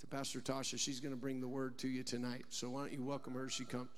to Pastor Tasha. She's going to bring the word to you tonight. So why don't you welcome her as she comes?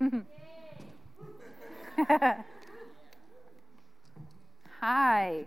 Hi.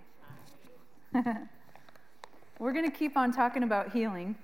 We're going to keep on talking about healing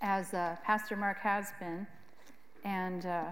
as uh, Pastor Mark has been. And uh,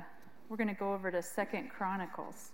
we're going to go over to Second Chronicles.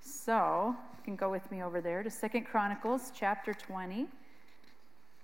So can go with me over there to Second Chronicles chapter 20.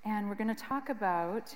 And we're going to talk about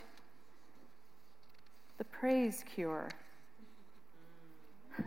the praise cure.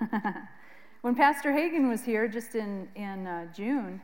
when Pastor Hagin was here just in, in uh, June,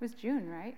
it was June, right?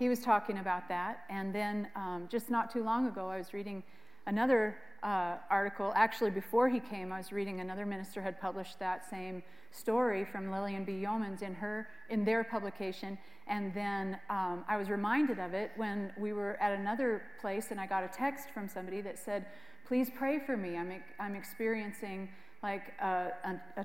He was talking about that. And then um, just not too long ago, I was reading another uh, article. Actually, before he came, I was reading another minister had published that same story from Lillian B. Yeomans in her in their publication. And then um, I was reminded of it when we were at another place, and I got a text from somebody that said, "Please pray for me. I'm I'm experiencing like a, a, a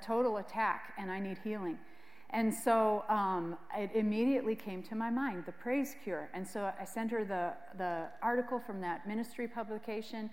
total attack, and I need healing." And so um, it immediately came to my mind the praise cure. And so I sent her the, the article from that ministry publication.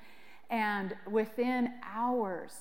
And within hours,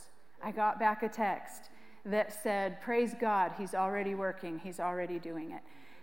I got back a text that said, Praise God, He's already working, He's already doing it.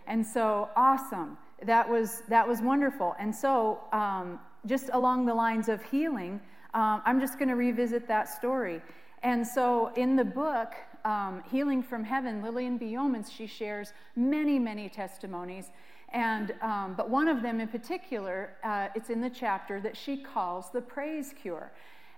And so, awesome. That was, that was wonderful. And so, um, just along the lines of healing, um, I'm just going to revisit that story. And so, in the book, um, Healing from Heaven, Lillian B. Yeomans, she shares many, many testimonies. And, um, but one of them in particular, uh, it's in the chapter that she calls the praise cure.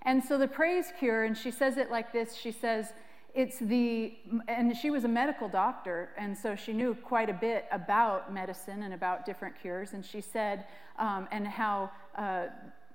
And so the praise cure, and she says it like this she says, it's the, and she was a medical doctor, and so she knew quite a bit about medicine and about different cures. And she said, um, and how uh,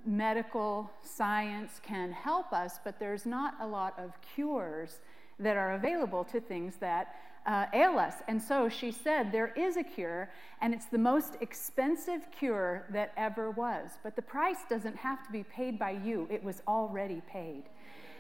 medical science can help us, but there's not a lot of cures that are available to things that uh, ail us. And so she said, There is a cure, and it's the most expensive cure that ever was. But the price doesn't have to be paid by you, it was already paid.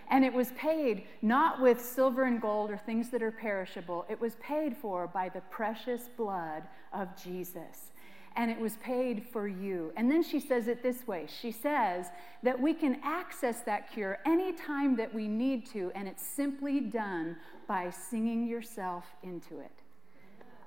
And it was paid not with silver and gold or things that are perishable, it was paid for by the precious blood of Jesus and it was paid for you. And then she says it this way she says that we can access that cure anytime that we need to, and it's simply done by singing yourself into it.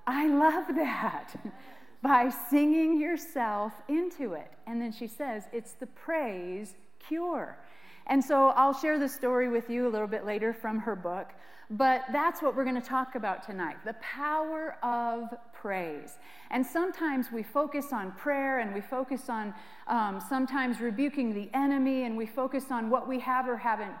I love that. by singing yourself into it. And then she says it's the praise cure. And so I'll share the story with you a little bit later from her book. But that's what we're going to talk about tonight the power of praise. And sometimes we focus on prayer and we focus on um, sometimes rebuking the enemy and we focus on what we have or haven't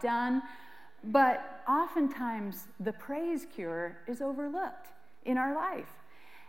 done. But oftentimes the praise cure is overlooked in our life.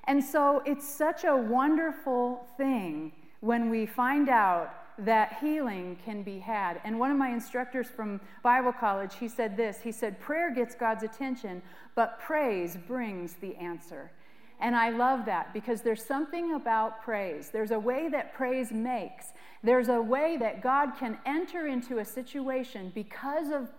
And so it's such a wonderful thing when we find out that healing can be had. And one of my instructors from Bible college, he said this. He said, "Prayer gets God's attention, but praise brings the answer." And I love that because there's something about praise. There's a way that praise makes. There's a way that God can enter into a situation because of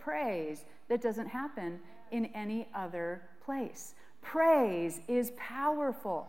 praise that doesn't happen in any other place. Praise is powerful.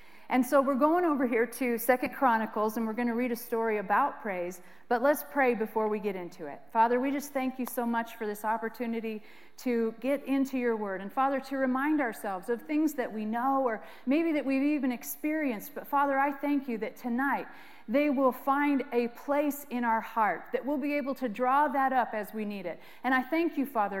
And so we're going over here to Second Chronicles and we're going to read a story about praise, but let's pray before we get into it. Father, we just thank you so much for this opportunity to get into your word. And Father, to remind ourselves of things that we know or maybe that we've even experienced. But Father, I thank you that tonight they will find a place in our heart, that we'll be able to draw that up as we need it. And I thank you, Father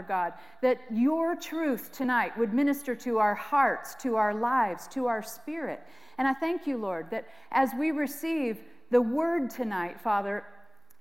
God, that your truth tonight would minister to our hearts, to our lives, to our spirit. And I thank you, Lord, that as we receive the word tonight, Father,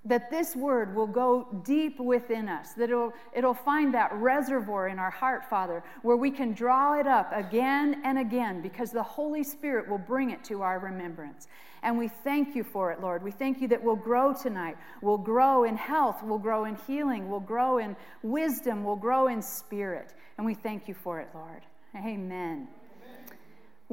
that this word will go deep within us, that it'll, it'll find that reservoir in our heart, Father, where we can draw it up again and again because the Holy Spirit will bring it to our remembrance. And we thank you for it, Lord. We thank you that we'll grow tonight. We'll grow in health, we'll grow in healing, we'll grow in wisdom, we'll grow in spirit. And we thank you for it, Lord. Amen.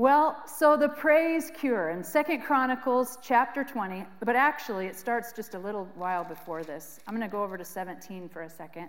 Well, so the praise cure in Second Chronicles chapter 20, but actually it starts just a little while before this. I'm going to go over to 17 for a second.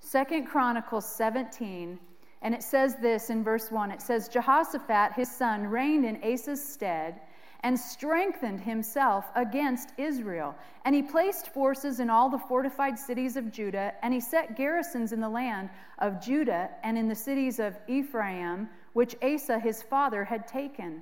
Second Chronicles 17, and it says this in verse 1. It says, Jehoshaphat, his son, reigned in Asa's stead, and strengthened himself against Israel. And he placed forces in all the fortified cities of Judah, and he set garrisons in the land of Judah and in the cities of Ephraim, which Asa his father had taken.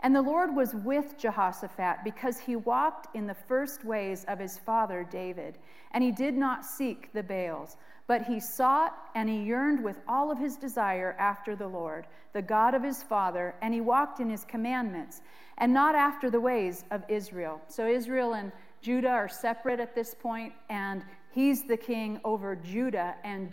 And the Lord was with Jehoshaphat because he walked in the first ways of his father David, and he did not seek the Baals. But he sought and he yearned with all of his desire after the Lord, the God of his father, and he walked in his commandments and not after the ways of Israel. So Israel and Judah are separate at this point, and he's the king over Judah, and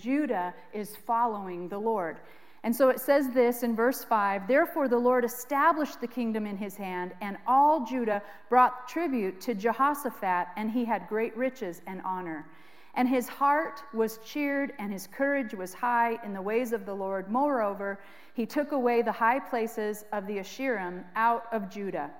Judah is following the Lord. And so it says this in verse 5 Therefore the Lord established the kingdom in his hand, and all Judah brought tribute to Jehoshaphat, and he had great riches and honor. And his heart was cheered, and his courage was high in the ways of the Lord. Moreover, he took away the high places of the Asherim out of Judah.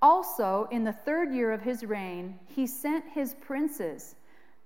Also, in the third year of his reign, he sent his princes,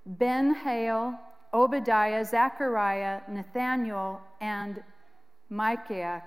Ben Hail, Obadiah, Zechariah, Nathaniel, and Micaiah,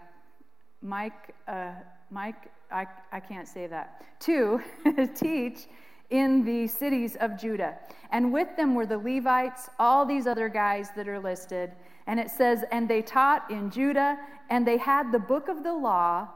Mike, uh, Mike, I, I can't say that, to teach in the cities of Judah. And with them were the Levites, all these other guys that are listed. And it says, And they taught in Judah, and they had the book of the law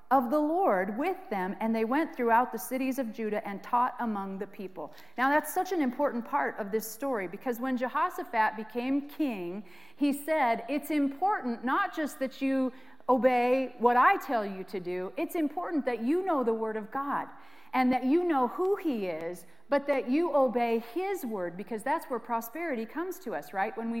of the Lord with them, and they went throughout the cities of Judah and taught among the people. Now, that's such an important part of this story because when Jehoshaphat became king, he said, It's important not just that you obey what I tell you to do, it's important that you know the word of God and that you know who He is, but that you obey His word because that's where prosperity comes to us, right? When we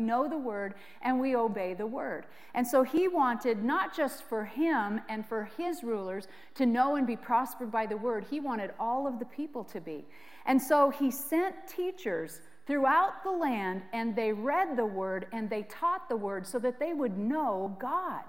know the word and we obey the word. And so He wanted not just for Him and for His rulers to know and be prospered by the word, He wanted all of the people to be. And so He sent teachers throughout the land and they read the word and they taught the word so that they would know God.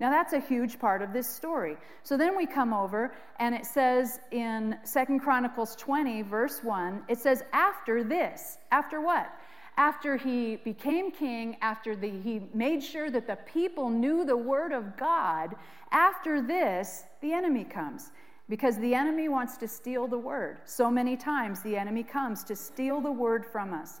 Now, that's a huge part of this story. So then we come over, and it says in Second Chronicles 20, verse 1, it says, After this, after what? After he became king, after the, he made sure that the people knew the word of God, after this, the enemy comes. Because the enemy wants to steal the word. So many times the enemy comes to steal the word from us.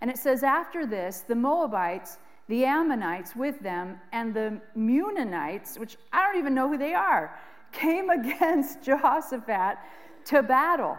And it says, After this, the Moabites the Ammonites with them, and the Munanites, which I don't even know who they are, came against Jehoshaphat to battle.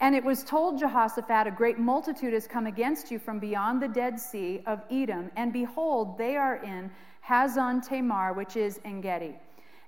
And it was told Jehoshaphat, A great multitude has come against you from beyond the Dead Sea of Edom, and behold, they are in Hazon Tamar, which is En Gedi.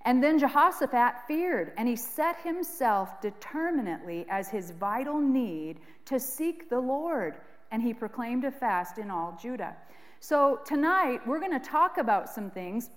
And then Jehoshaphat feared, and he set himself determinately as his vital need to seek the Lord, and he proclaimed a fast in all Judah. So, tonight we're going to talk about some things,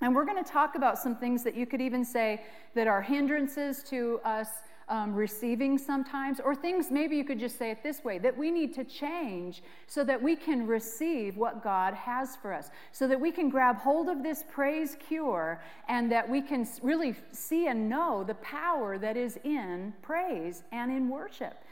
and we're going to talk about some things that you could even say that are hindrances to us um, receiving sometimes, or things maybe you could just say it this way that we need to change so that we can receive what God has for us, so that we can grab hold of this praise cure and that we can really see and know the power that is in praise and in worship.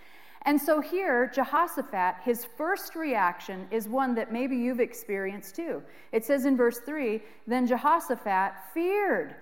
And so here, Jehoshaphat, his first reaction is one that maybe you've experienced too. It says in verse 3 Then Jehoshaphat feared.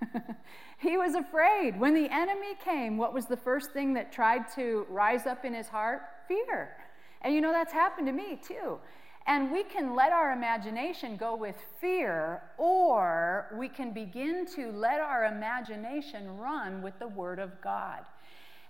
he was afraid. When the enemy came, what was the first thing that tried to rise up in his heart? Fear. And you know, that's happened to me too. And we can let our imagination go with fear, or we can begin to let our imagination run with the Word of God.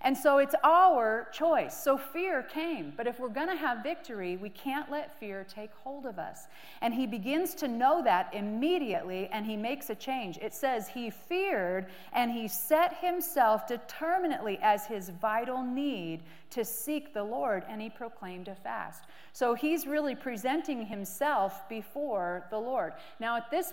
And so it's our choice. So fear came. But if we're going to have victory, we can't let fear take hold of us. And he begins to know that immediately and he makes a change. It says he feared and he set himself determinately as his vital need to seek the Lord and he proclaimed a fast. So he's really presenting himself before the Lord. Now, at this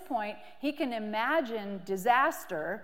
point, he can imagine disaster.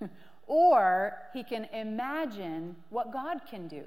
or he can imagine what God can do.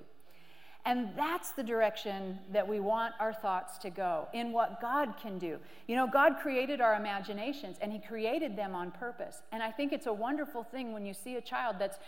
And that's the direction that we want our thoughts to go in what God can do. You know, God created our imaginations and He created them on purpose. And I think it's a wonderful thing when you see a child that's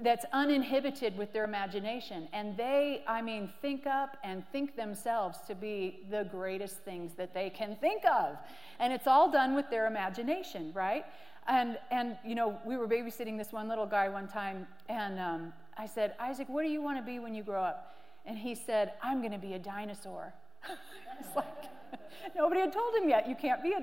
that's uninhibited with their imagination. And they, I mean, think up and think themselves to be the greatest things that they can think of. And it's all done with their imagination, right? And, and you know, we were babysitting this one little guy one time, and um, I said, Isaac, what do you want to be when you grow up? And he said, I'm going to be a dinosaur. it's like, nobody had told him yet, you can't be a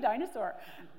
dinosaur.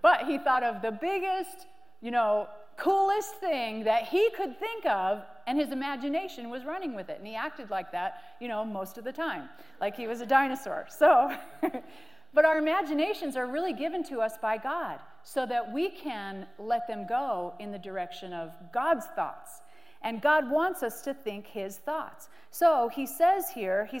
But he thought of the biggest, you know, coolest thing that he could think of, and his imagination was running with it. And he acted like that, you know, most of the time, like he was a dinosaur. So, but our imaginations are really given to us by God so that we can let them go in the direction of God's thoughts. And God wants us to think his thoughts. So he says here, he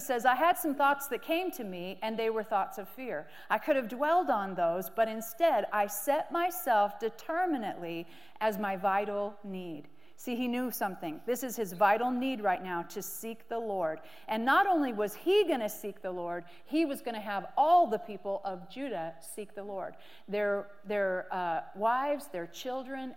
says, I had some thoughts that came to me, and they were thoughts of fear. I could have dwelled on those, but instead I set myself determinately as my vital need. See, he knew something. This is his vital need right now to seek the Lord. And not only was he going to seek the Lord, he was going to have all the people of Judah seek the Lord their, their uh, wives, their children,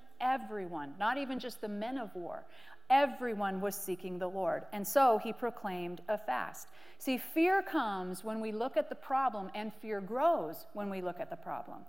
everyone, not even just the men of war. Everyone was seeking the Lord. And so he proclaimed a fast. See, fear comes when we look at the problem, and fear grows when we look at the problem.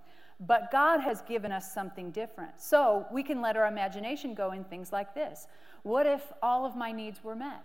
But God has given us something different. So we can let our imagination go in things like this What if all of my needs were met?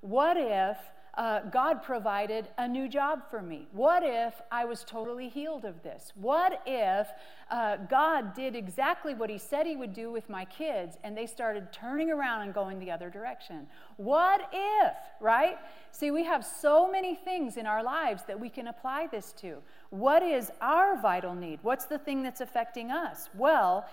What if uh, God provided a new job for me? What if I was totally healed of this? What if uh, God did exactly what He said He would do with my kids and they started turning around and going the other direction? What if, right? See, we have so many things in our lives that we can apply this to. What is our vital need? What's the thing that's affecting us? Well,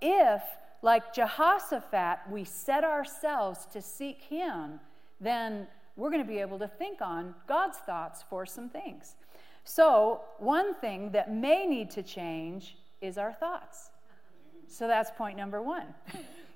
if, like Jehoshaphat, we set ourselves to seek Him, then we're going to be able to think on God's thoughts for some things. So, one thing that may need to change is our thoughts. So, that's point number one.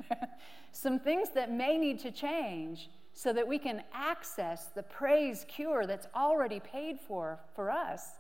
some things that may need to change so that we can access the praise cure that's already paid for for us.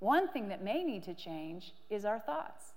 One thing that may need to change is our thoughts.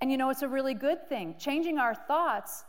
And you know, it's a really good thing. Changing our thoughts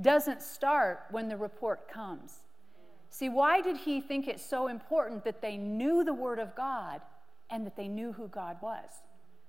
doesn't start when the report comes. See, why did he think it so important that they knew the Word of God and that they knew who God was?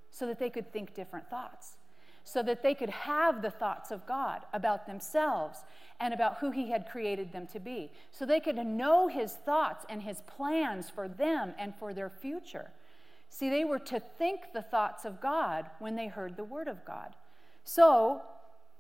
So that they could think different thoughts, so that they could have the thoughts of God about themselves and about who He had created them to be, so they could know His thoughts and His plans for them and for their future. See, they were to think the thoughts of God when they heard the Word of God. So,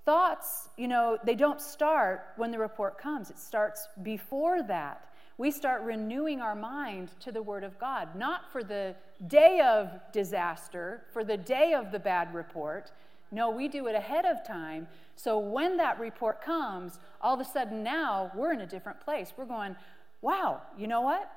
Thoughts, you know, they don't start when the report comes, it starts before that. We start renewing our mind to the Word of God, not for the day of disaster, for the day of the bad report. No, we do it ahead of time. So when that report comes, all of a sudden now we're in a different place. We're going, wow, you know what?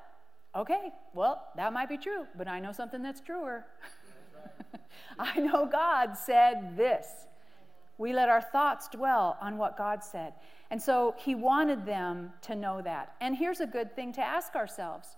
Okay, well, that might be true, but I know something that's truer. I know God said this. We let our thoughts dwell on what God said. And so he wanted them to know that. And here's a good thing to ask ourselves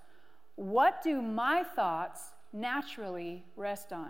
what do my thoughts naturally rest on?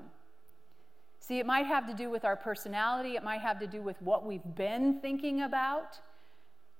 See, it might have to do with our personality, it might have to do with what we've been thinking about,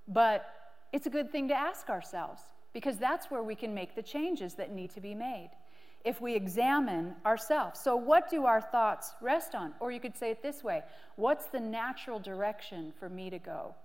but it's a good thing to ask ourselves because that's where we can make the changes that need to be made if we examine ourselves. So, what do our thoughts rest on? Or you could say it this way What's the natural direction for me to go?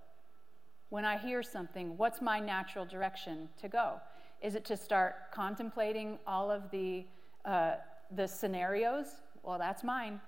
When I hear something, what's my natural direction to go? Is it to start contemplating all of the, uh, the scenarios? Well, that's mine.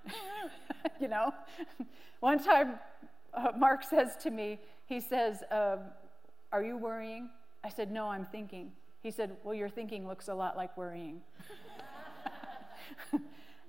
you know? One time, uh, Mark says to me, he says, um, Are you worrying? I said, No, I'm thinking. He said, Well, your thinking looks a lot like worrying.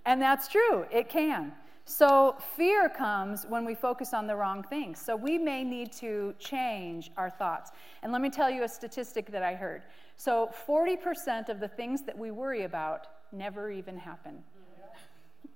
and that's true, it can. So, fear comes when we focus on the wrong things. So, we may need to change our thoughts. And let me tell you a statistic that I heard. So, 40% of the things that we worry about never even happen.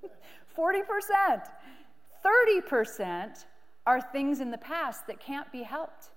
40%. 30% are things in the past that can't be helped.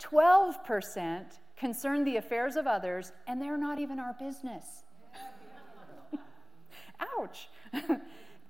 12% concern the affairs of others, and they're not even our business. Ouch.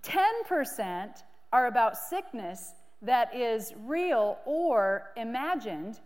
10% are about sickness that is real or imagined,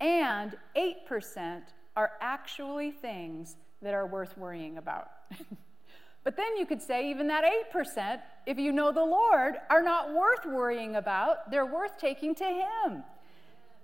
and 8% are actually things that are worth worrying about. but then you could say, even that 8%, if you know the Lord, are not worth worrying about. They're worth taking to Him.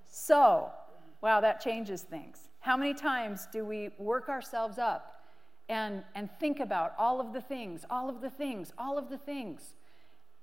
So, Wow, that changes things. How many times do we work ourselves up and, and think about all of the things, all of the things, all of the things?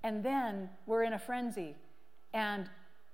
And then we're in a frenzy. And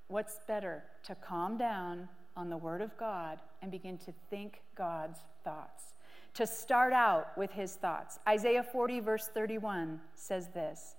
what's better? To calm down on the Word of God and begin to think God's thoughts. To start out with His thoughts. Isaiah 40, verse 31 says this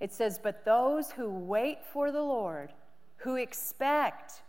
It says, But those who wait for the Lord, who expect,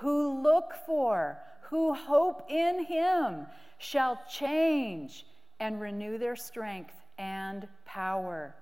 who look for, who hope in Him, shall change and renew their strength and power.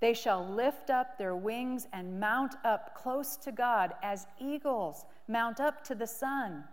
They shall lift up their wings and mount up close to God as eagles mount up to the sun.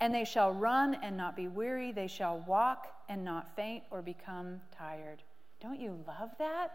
And they shall run and not be weary. They shall walk and not faint or become tired. Don't you love that?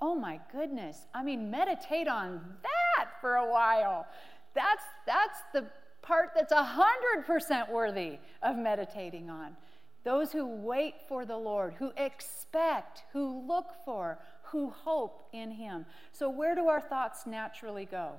Oh my goodness. I mean, meditate on that for a while. That's, that's the part that's 100% worthy of meditating on. Those who wait for the Lord, who expect, who look for, who hope in Him. So, where do our thoughts naturally go?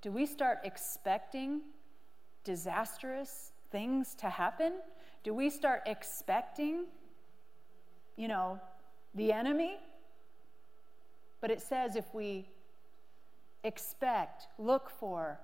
Do we start expecting disastrous things to happen? Do we start expecting, you know, the enemy? But it says if we expect, look for,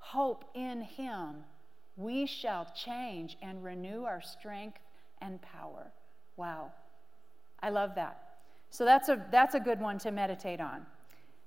hope in Him, we shall change and renew our strength and power. Wow. I love that. So that's a, that's a good one to meditate on.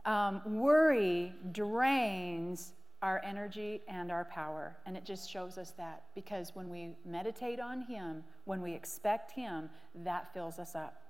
Um, worry drains our energy and our power. And it just shows us that because when we meditate on Him, when we expect Him, that fills us up.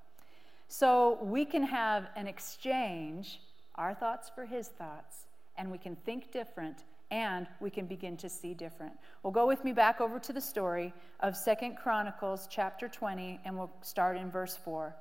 So we can have an exchange, our thoughts for His thoughts, and we can think different and we can begin to see different. Well, go with me back over to the story of Second Chronicles chapter 20, and we'll start in verse 4.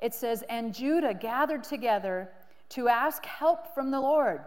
It says, And Judah gathered together to ask help from the Lord.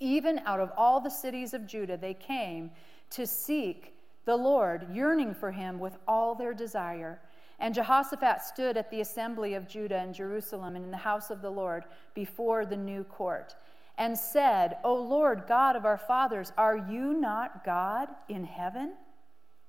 Even out of all the cities of Judah, they came to seek the Lord, yearning for him with all their desire. And Jehoshaphat stood at the assembly of Judah and Jerusalem and in the house of the Lord before the new court and said, O Lord God of our fathers, are you not God in heaven?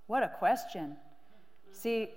What a question. See,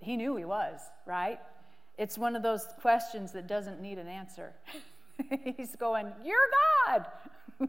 he knew he was, right? It's one of those questions that doesn't need an answer. He's going, You're God.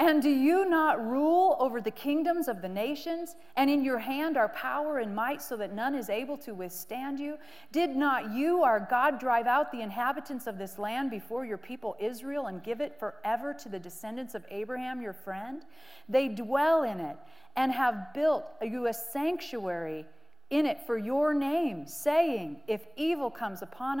and do you not rule over the kingdoms of the nations? And in your hand are power and might, so that none is able to withstand you? Did not you, our God, drive out the inhabitants of this land before your people Israel and give it forever to the descendants of Abraham, your friend? They dwell in it and have built you a sanctuary in it for your name, saying, If evil comes upon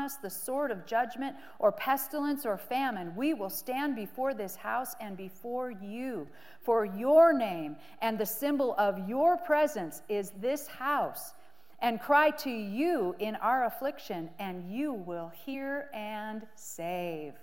us, the sword of judgment, or pestilence, or famine, we will stand before this house and before you. For your name and the symbol of your presence is this house, and cry to you in our affliction, and you will hear and save.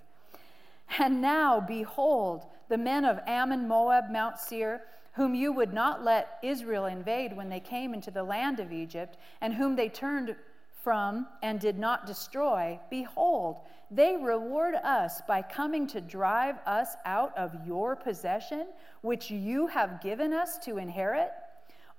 And now, behold, the men of Ammon, Moab, Mount Seir, whom you would not let Israel invade when they came into the land of Egypt, and whom they turned from and did not destroy, behold, they reward us by coming to drive us out of your possession, which you have given us to inherit.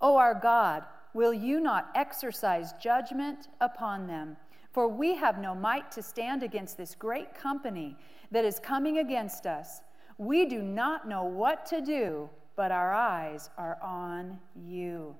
O our God, will you not exercise judgment upon them? For we have no might to stand against this great company that is coming against us. We do not know what to do but our eyes are on you.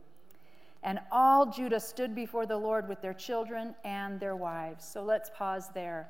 And all Judah stood before the Lord with their children and their wives. So let's pause there.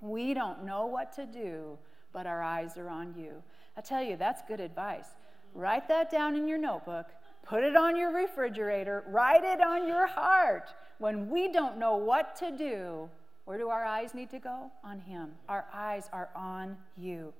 We don't know what to do, but our eyes are on you. I tell you, that's good advice. Write that down in your notebook, put it on your refrigerator, write it on your heart. When we don't know what to do, where do our eyes need to go? On Him. Our eyes are on you.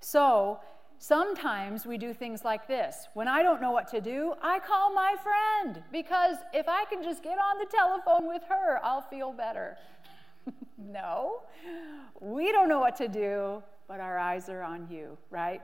So, Sometimes we do things like this. When I don't know what to do, I call my friend because if I can just get on the telephone with her, I'll feel better. no, we don't know what to do, but our eyes are on you, right?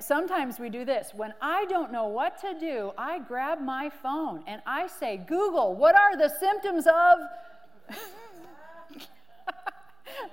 Sometimes we do this. When I don't know what to do, I grab my phone and I say, Google, what are the symptoms of.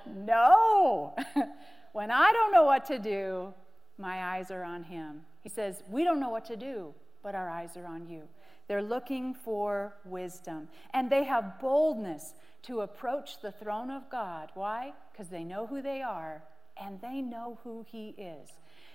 no. when I don't know what to do, my eyes are on him. He says, We don't know what to do, but our eyes are on you. They're looking for wisdom. And they have boldness to approach the throne of God. Why? Because they know who they are and they know who He is.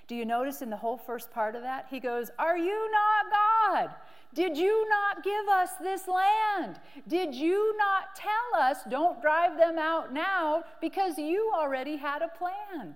Do you notice in the whole first part of that? He goes, Are you not God? Did you not give us this land? Did you not tell us, don't drive them out now because you already had a plan?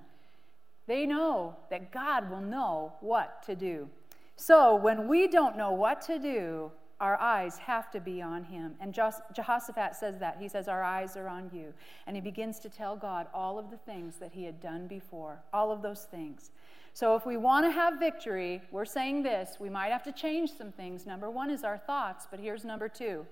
They know that God will know what to do. So when we don't know what to do, our eyes have to be on him. And Jehoshaphat says that. He says, Our eyes are on you. And he begins to tell God all of the things that he had done before, all of those things. So, if we want to have victory, we're saying this we might have to change some things. Number one is our thoughts, but here's number two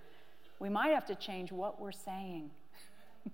we might have to change what we're saying.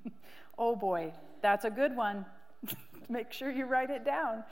oh boy, that's a good one. Make sure you write it down.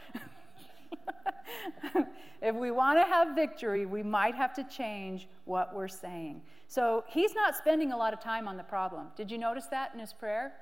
if we want to have victory, we might have to change what we're saying. So he's not spending a lot of time on the problem. Did you notice that in his prayer?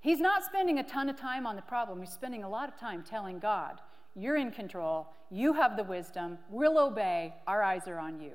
He's not spending a ton of time on the problem. He's spending a lot of time telling God, you're in control. You have the wisdom. We'll obey. Our eyes are on you.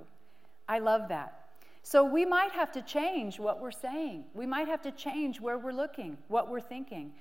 I love that. So we might have to change what we're saying. We might have to change where we're looking, what we're thinking.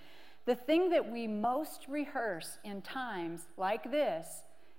The thing that we most rehearse in times like this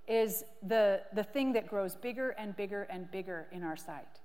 is the, the thing that grows bigger and bigger and bigger in our sight.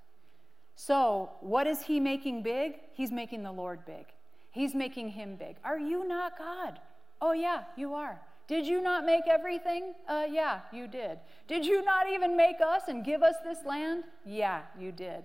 So, what is he making big? He's making the Lord big. He's making him big. Are you not God? Oh, yeah, you are. Did you not make everything? Uh, yeah, you did. Did you not even make us and give us this land? Yeah, you did.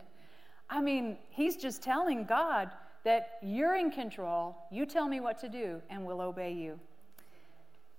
I mean, he's just telling God that you're in control. You tell me what to do, and we'll obey you.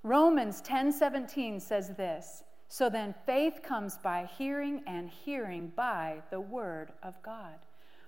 Romans 10:17 says this. So then faith comes by hearing and hearing by the word of God.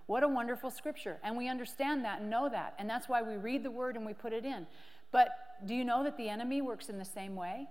What a wonderful scripture. And we understand that and know that. And that's why we read the word and we put it in. But do you know that the enemy works in the same way?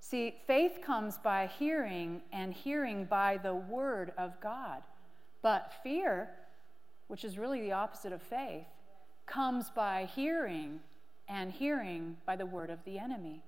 See, faith comes by hearing, and hearing by the word of God. But fear, which is really the opposite of faith, comes by hearing, and hearing by the word of the enemy.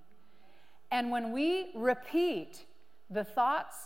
And when we repeat the thoughts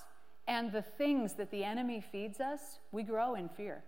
and the things that the enemy feeds us, we grow in fear.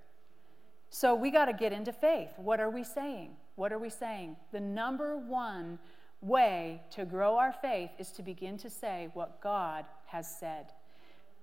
So we got to get into faith. What are we saying? What are we saying? The number one way to grow our faith is to begin to say what God has said.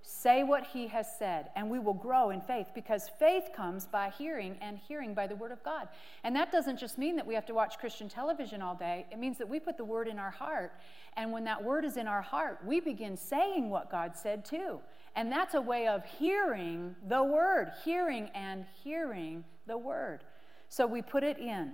Say what He has said, and we will grow in faith because faith comes by hearing, and hearing by the Word of God. And that doesn't just mean that we have to watch Christian television all day, it means that we put the Word in our heart. And when that Word is in our heart, we begin saying what God said too. And that's a way of hearing the Word, hearing and hearing the Word. So we put it in.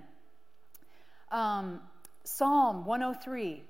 Um, Psalm 103,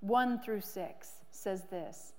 1 through 6 says this.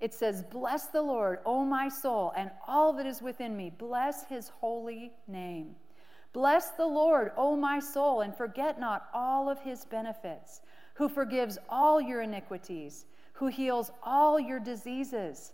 It says, Bless the Lord, O my soul, and all that is within me. Bless his holy name. Bless the Lord, O my soul, and forget not all of his benefits, who forgives all your iniquities, who heals all your diseases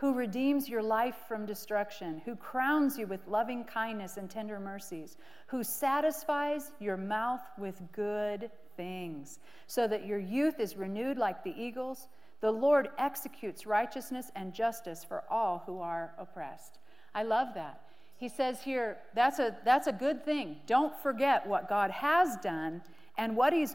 who redeems your life from destruction, who crowns you with loving kindness and tender mercies, who satisfies your mouth with good things, so that your youth is renewed like the eagles. The Lord executes righteousness and justice for all who are oppressed. I love that. He says here, that's a, that's a good thing. Don't forget what God has done and what He's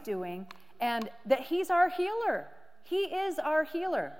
doing, and that He's our healer. He is our healer.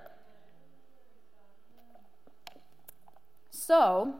So,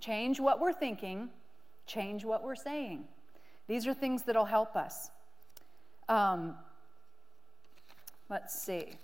change what we're thinking, change what we're saying. These are things that'll help us. Um, let's see.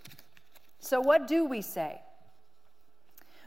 So, what do we say?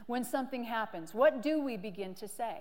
When something happens, what do we begin to say?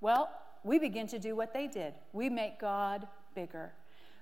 Well, we begin to do what they did. We make God bigger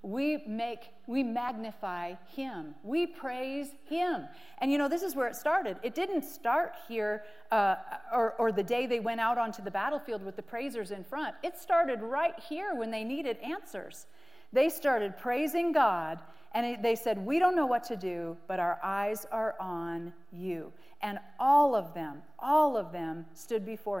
we make we magnify him we praise him and you know this is where it started it didn't start here uh, or, or the day they went out onto the battlefield with the praisers in front it started right here when they needed answers they started praising god and they said we don't know what to do but our eyes are on you and all of them all of them stood before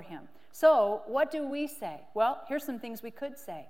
him so what do we say well here's some things we could say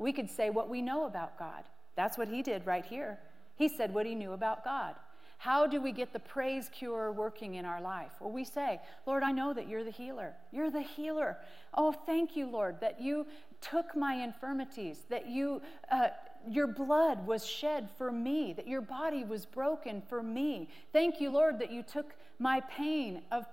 we could say what we know about God. That's what he did right here. He said what he knew about God. How do we get the praise cure working in our life? Well, we say, Lord, I know that you're the healer. You're the healer. Oh, thank you, Lord, that you took my infirmities, that you. Uh, your blood was shed for me, that your body was broken for me. Thank you, Lord, that you took my pain of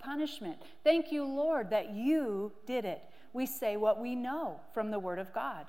punishment. Thank you, Lord, that you did it. We say what we know from the Word of God.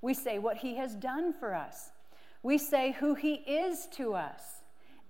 We say what He has done for us. We say who He is to us.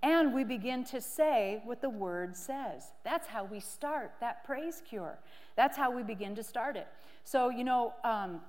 And we begin to say what the Word says. That's how we start that praise cure. That's how we begin to start it. So, you know, um,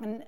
and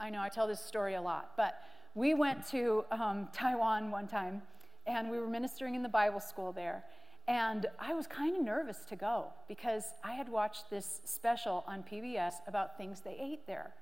I know I tell this story a lot, but we went to um, Taiwan one time and we were ministering in the Bible school there. And I was kind of nervous to go because I had watched this special on PBS about things they ate there.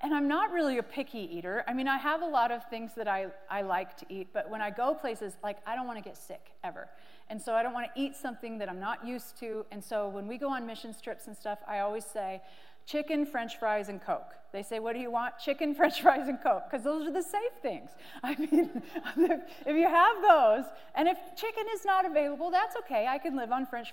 and I'm not really a picky eater. I mean, I have a lot of things that I, I like to eat, but when I go places, like, I don't want to get sick ever. And so I don't want to eat something that I'm not used to. And so when we go on mission trips and stuff, I always say, chicken, french fries, and Coke. They say, What do you want? Chicken, french fries, and Coke, because those are the safe things. I mean, if, you have those, and if chicken is not available, that's okay. I can live on french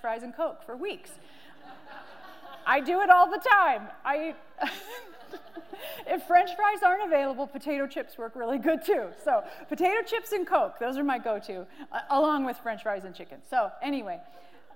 fries and Coke for weeks. I do it all the time. I if french fries aren't available, potato chips work really good too. So, potato chips and Coke, those are my go to, uh, along with french fries and chicken. So, anyway.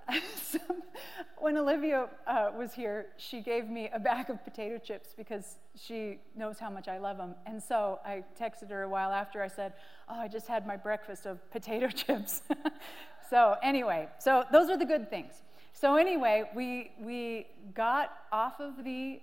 when Olivia uh, was here, she gave me a bag of potato chips because she knows how much I love them. And so I texted her a while after. I said, "Oh, I just had my breakfast of potato chips." so anyway, so those are the good things. So anyway, we we got off of the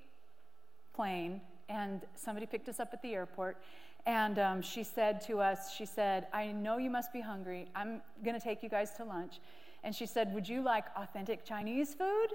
plane, and somebody picked us up at the airport. And um, she said to us, she said, I know you must be hungry. I'm going to take you guys to lunch and she said, Would you like authentic Chinese food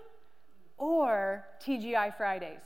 or TGI Fridays?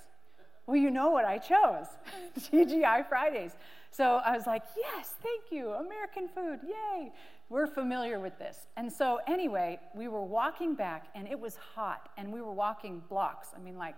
Well, you know what I chose TGI Fridays. So I was like, Yes, thank you, American food, yay. We're familiar with this. And so, anyway, we were walking back, and it was hot, and we were walking blocks, I mean, like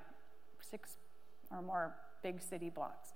six or more big city blocks,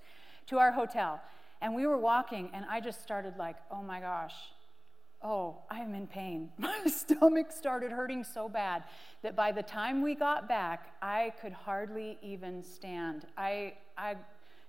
to our hotel. And we were walking, and I just started like, oh my gosh, oh, I'm in pain. My stomach started hurting so bad that by the time we got back, I could hardly even stand. I, I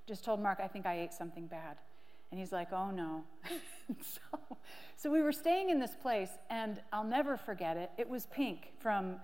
just told Mark, I think I ate something bad. And he's like, oh no. so, so we were staying in this place, and I'll never forget it. It was pink from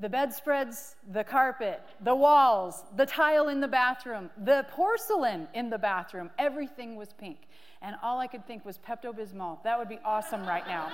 the bedspreads, the carpet, the walls, the tile in the bathroom, the porcelain in the bathroom. Everything was pink and all I could think was Pepto Bismol. That would be awesome right now.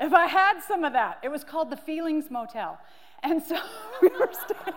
if I had some of that, it was called the Feelings Motel. And so we were staying,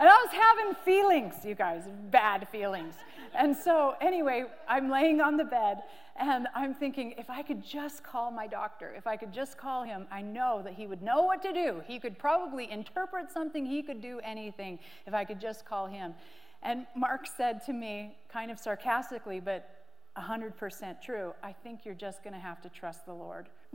and I was having feelings, you guys, bad feelings. And so, anyway, I'm laying on the bed, and I'm thinking, if I could just call my doctor, if I could just call him, I know that he would know what to do. He could probably interpret something, he could do anything if I could just call him. And Mark said to me, kind of sarcastically, but 100% true, I think you're just going to have to trust the Lord.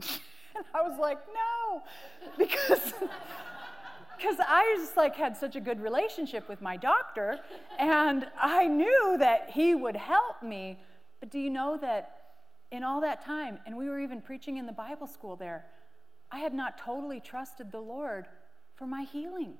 and I was like, no, because. because I just like had such a good relationship with my doctor, and I knew that he would help me. But do you know that in all that time, and we were even preaching in the Bible school there, I had not totally trusted the Lord for my healing.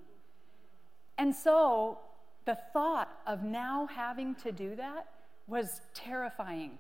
And so the thought of now having to do that was terrifying.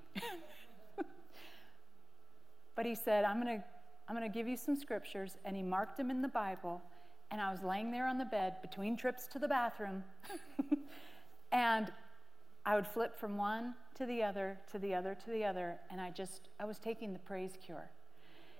but he said, I'm going to I'm going to give you some scriptures. And he marked them in the Bible. And I was laying there on the bed between trips to the bathroom. and I would flip from one to the other, to the other, to the other. And I just, I was taking the praise cure.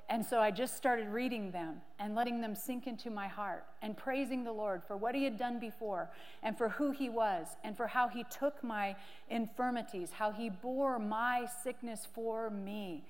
And so I just started reading them and letting them sink into my heart and praising the Lord for what He had done before and for who He was and for how He took my infirmities, how He bore my sickness for me.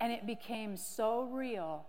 And it became so real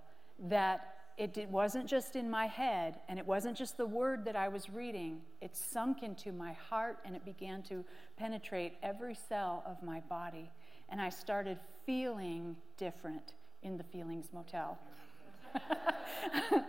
that it wasn't just in my head and it wasn't just the word that I was reading. It sunk into my heart and it began to penetrate every cell of my body. And I started feeling different in the Feelings Motel.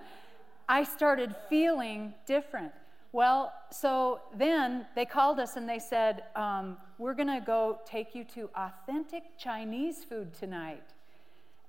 I started feeling different. Well, so then they called us and they said, um, We're going to go take you to authentic Chinese food tonight.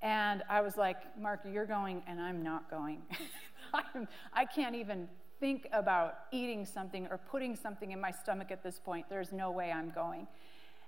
And I was like, Mark, you're going, and I'm not going. I'm, I can't even think about eating something or putting something in my stomach at this point. There's no way I'm going.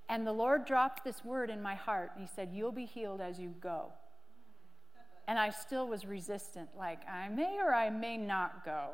And the Lord dropped this word in my heart, and He said, You'll be healed as you go. And I still was resistant, like, I may or I may not go.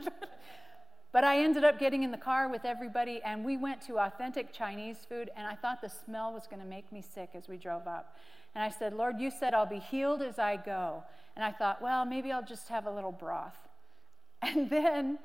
but I ended up getting in the car with everybody, and we went to authentic Chinese food, and I thought the smell was going to make me sick as we drove up. And I said, Lord, you said I'll be healed as I go. And I thought, well, maybe I'll just have a little broth. And then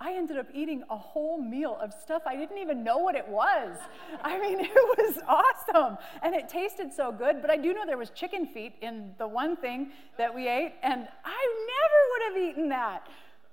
I ended up eating a whole meal of stuff I didn't even know what it was. I mean, it was awesome. And it tasted so good, but I do know there was chicken feet in the one thing that we ate, and I never would have eaten that.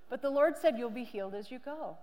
But the Lord said, You'll be healed as you go.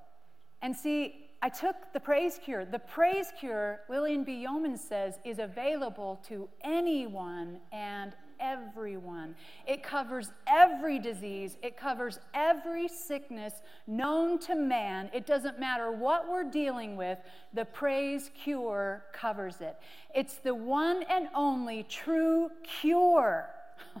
And see, I took the praise cure. The praise cure, Lillian B. Yeoman says, is available to anyone and everyone. It covers every disease, it covers every sickness known to man. It doesn't matter what we're dealing with, the praise cure covers it. It's the one and only true cure.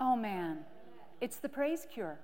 oh man, it's the praise cure.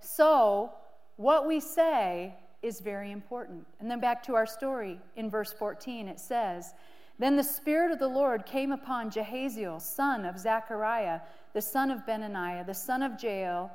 So, what we say is very important. And then back to our story in verse 14, it says, Then the Spirit of the Lord came upon Jahaziel, son of Zechariah, the son of Benaniah, the son of Jael,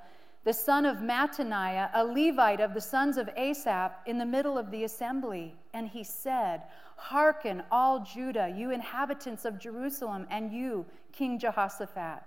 the son of Mattaniah, a Levite of the sons of Asaph, in the middle of the assembly. And he said, Hearken, all Judah, you inhabitants of Jerusalem, and you, King Jehoshaphat.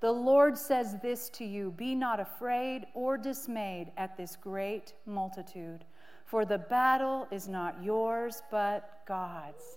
The Lord says this to you Be not afraid or dismayed at this great multitude for the battle is not yours, but God's.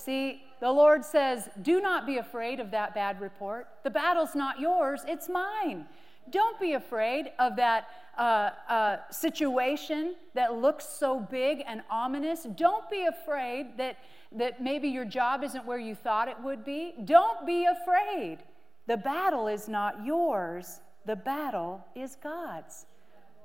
See, the Lord says, Do not be afraid of that bad report. The battle's not yours, it's mine. Don't be afraid of that uh, uh, situation that looks so big and ominous. Don't be afraid that, that maybe your job isn't where you thought it would be. Don't be afraid. The battle is not yours, the battle is God's.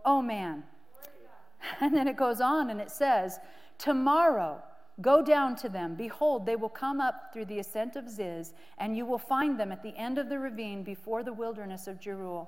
Oh man, And then it goes on and it says, Tomorrow, go down to them. Behold, they will come up through the ascent of Ziz, and you will find them at the end of the ravine before the wilderness of Jeruel.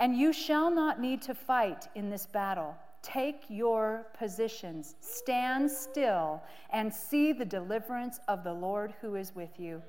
And you shall not need to fight in this battle. Take your positions, stand still, and see the deliverance of the Lord who is with you.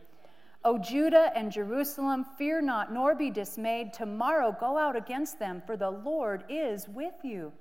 O Judah and Jerusalem, fear not, nor be dismayed. Tomorrow go out against them, for the Lord is with you.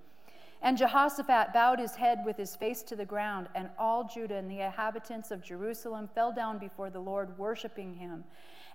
And Jehoshaphat bowed his head with his face to the ground, and all Judah and the inhabitants of Jerusalem fell down before the Lord, worshiping him.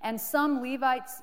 And some Levites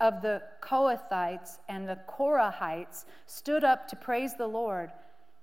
of the Kohathites and the Korahites stood up to praise the Lord,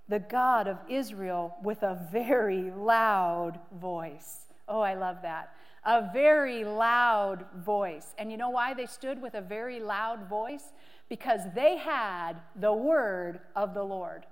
the God of Israel, with a very loud voice. Oh, I love that. A very loud voice. And you know why they stood with a very loud voice? Because they had the word of the Lord.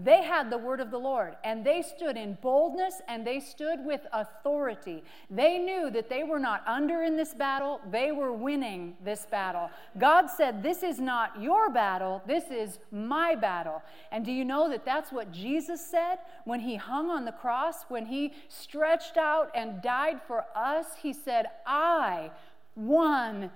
They had the word of the Lord and they stood in boldness and they stood with authority. They knew that they were not under in this battle, they were winning this battle. God said, This is not your battle, this is my battle. And do you know that that's what Jesus said when he hung on the cross, when he stretched out and died for us? He said, I won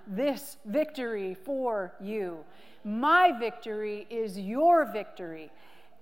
this victory for you. My victory is your victory.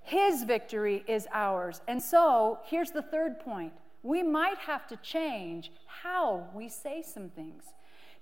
His victory is ours. And so here's the third point we might have to change how we say some things.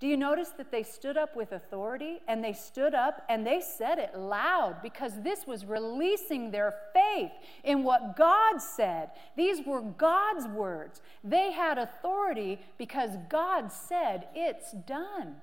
Do you notice that they stood up with authority and they stood up and they said it loud because this was releasing their faith in what God said? These were God's words. They had authority because God said, It's done.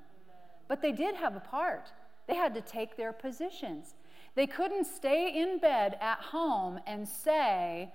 But they did have a part, they had to take their positions. They couldn't stay in bed at home and say,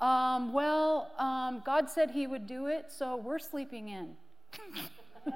um, Well, um, God said He would do it, so we're sleeping in.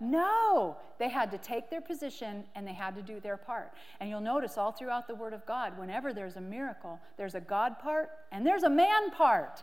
no, they had to take their position and they had to do their part. And you'll notice all throughout the Word of God, whenever there's a miracle, there's a God part and there's a man part.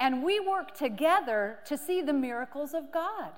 And we work together to see the miracles of God.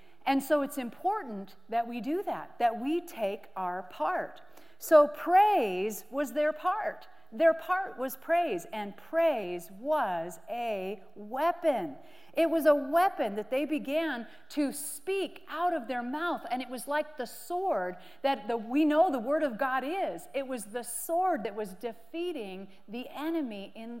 And so it's important that we do that, that we take our part. So praise was their part. their part was praise, and praise was a weapon. It was a weapon that they began to speak out of their mouth, and it was like the sword that the, we know the Word of God is. It was the sword that was defeating the enemy in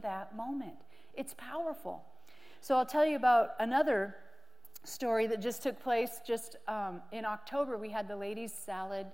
that moment. It's powerful. So I'll tell you about another story that just took place just um, in October. We had the ladies' salad,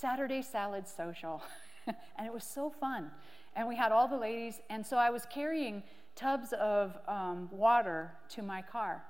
Saturday salad social, and it was so fun. And we had all the ladies, and so I was carrying tubs of um, water to my car,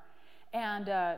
and uh,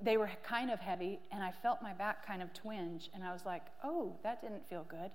they were kind of heavy, and I felt my back kind of twinge, and I was like, "Oh, that didn't feel good."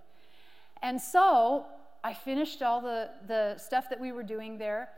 And so I finished all the the stuff that we were doing there,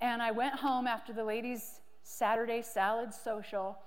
and I went home after the ladies' Saturday salad social.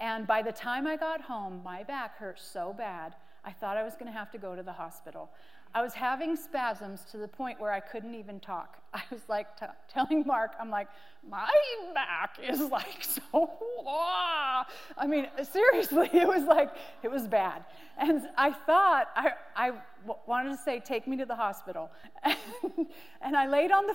And by the time I got home, my back hurt so bad, I thought I was going to have to go to the hospital. I was having spasms to the point where I couldn't even talk. I was like t- telling Mark, I'm like, my back is like so. Ah. I mean, seriously, it was like, it was bad. And I thought, I, I w- wanted to say, take me to the hospital. and I laid on the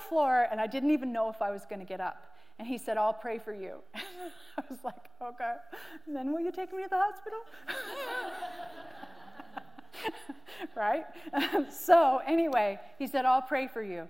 floor and I didn't even know if I was going to get up. And he said, I'll pray for you. I was like, okay. And then will you take me to the hospital? right? so, anyway, he said, I'll pray for you.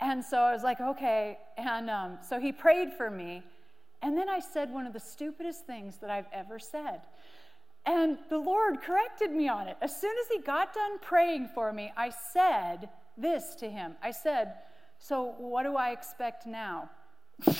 And so I was like, okay. And um, so he prayed for me. And then I said one of the stupidest things that I've ever said. And the Lord corrected me on it. As soon as he got done praying for me, I said this to him I said, So, what do I expect now? and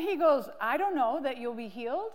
he goes, I don't know that you'll be healed.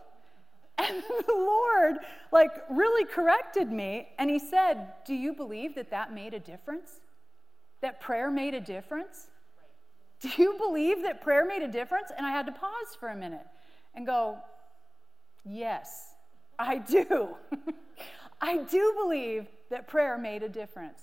And the Lord, like, really corrected me. And he said, Do you believe that that made a difference? That prayer made a difference? Do you believe that prayer made a difference? And I had to pause for a minute and go, Yes, I do. I do believe that prayer made a difference.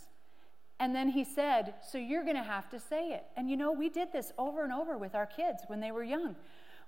And then he said, So you're going to have to say it. And you know, we did this over and over with our kids when they were young.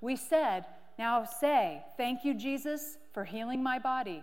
We said, Now say, Thank you, Jesus, for healing my body.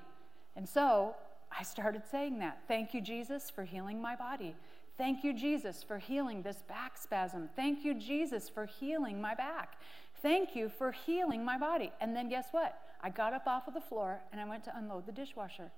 And so I started saying that. Thank you, Jesus, for healing my body. Thank you, Jesus, for healing this back spasm. Thank you, Jesus, for healing my back. Thank you for healing my body. And then guess what? I got up off of the floor and I went to unload the dishwasher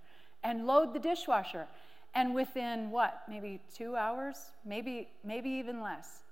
and load the dishwasher. And within what, maybe two hours, maybe, maybe even less,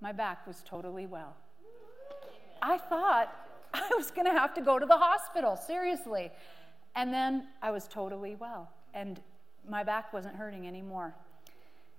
my back was totally well. I thought I was going to have to go to the hospital, seriously. And then I was totally well, and my back wasn't hurting anymore.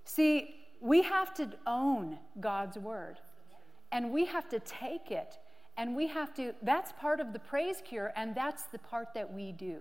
See, we have to own God's word, and we have to take it, and we have to, that's part of the praise cure, and that's the part that we do.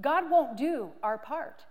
God won't do our part.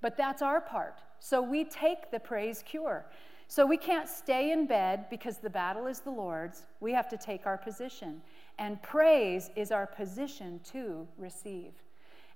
But that's our part. So we take the praise cure. So we can't stay in bed because the battle is the Lord's. We have to take our position. And praise is our position to receive.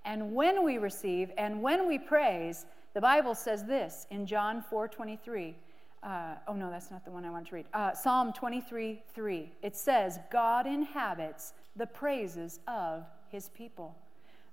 And when we receive and when we praise, the Bible says this in John 4 23. Uh, oh, no, that's not the one I want to read. Uh, Psalm 23 3. It says, God inhabits the praises of his people.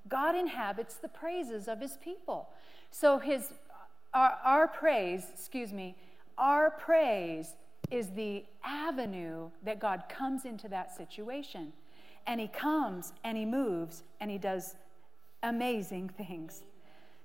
God inhabits the praises of his people. So his our, our praise, excuse me, our praise is the avenue that God comes into that situation. And he comes and he moves and he does amazing things.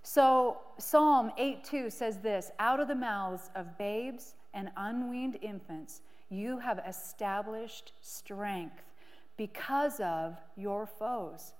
So Psalm 8:2 says this, out of the mouths of babes and unweaned infants you have established strength because of your foes.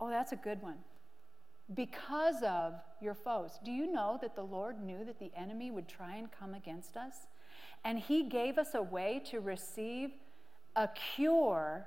Oh, that's a good one because of your foes. Do you know that the Lord knew that the enemy would try and come against us? And He gave us a way to receive a cure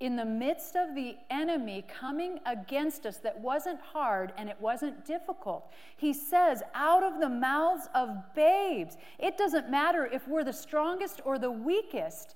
in the midst of the enemy coming against us that wasn't hard and it wasn't difficult. He says, out of the mouths of babes. It doesn't matter if we're the strongest or the weakest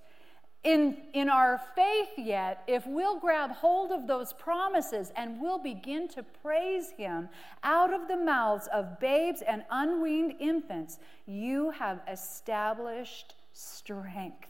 in, in our faith yet, if we'll grab hold of those promises and we'll begin to praise Him out of the mouths of babes and unweaned infants, you have established strength.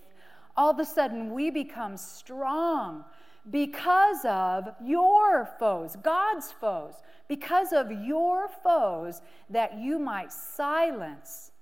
All of a sudden, we become strong because of your foes, God's foes, because of your foes, that you might silence,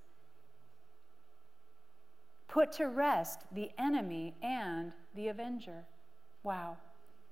put to rest the enemy and the avenger. Wow.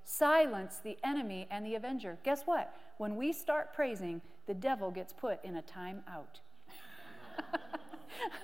Silence the enemy and the avenger. Guess what? When we start praising, the devil gets put in a time out.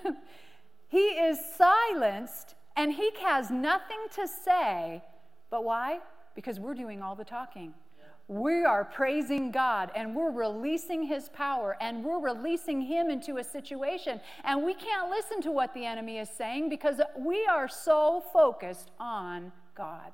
he is silenced and he has nothing to say. But why? Because we're doing all the talking. We are praising God and we're releasing His power and we're releasing Him into a situation. And we can't listen to what the enemy is saying because we are so focused on God.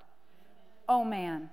Oh man.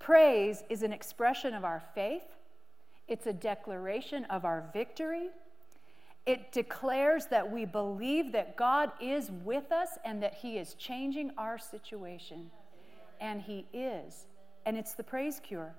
Praise is an expression of our faith, it's a declaration of our victory. It declares that we believe that God is with us and that He is changing our situation. And He is. And it's the praise cure.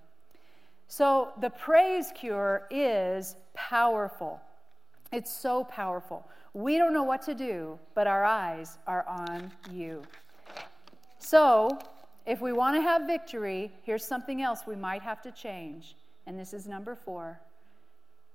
So the praise cure is powerful. It's so powerful. We don't know what to do, but our eyes are on you. So, if we want to have victory, here's something else we might have to change. And this is number four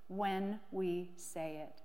when we say it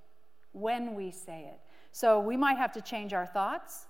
when we say it. So we might have to change our thoughts.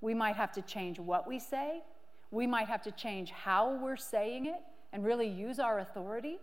We might have to change what we say. We might have to change how we're saying it and really use our authority.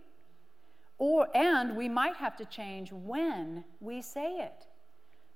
Or, and we might have to change when we say it.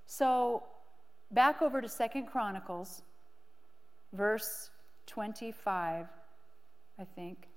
So back over to Second Chronicles, verse 25, I think.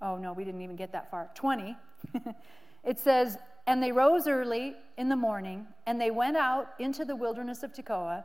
Oh, no, we didn't even get that far. 20. it says, and they rose early in the morning, and they went out into the wilderness of Tekoa.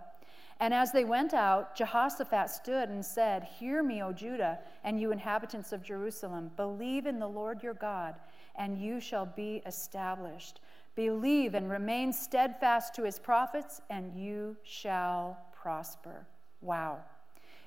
And as they went out, Jehoshaphat stood and said, Hear me, O Judah, and you inhabitants of Jerusalem. Believe in the Lord your God, and you shall be established. Believe and remain steadfast to his prophets, and you shall prosper. Wow.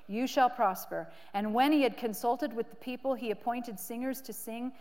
You shall prosper. And when he had consulted with the people, he appointed singers to sing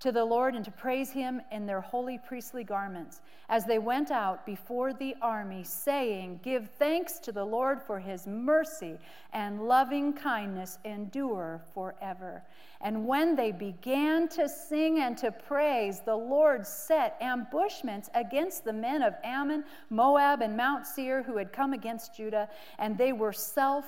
to the Lord and to praise him in their holy priestly garments as they went out before the army, saying, Give thanks to the Lord for his mercy and loving kindness endure forever. And when they began to sing and to praise, the Lord set ambushments against the men of Ammon, Moab, and Mount Seir who had come against Judah, and they were self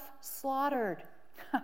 slaughtered.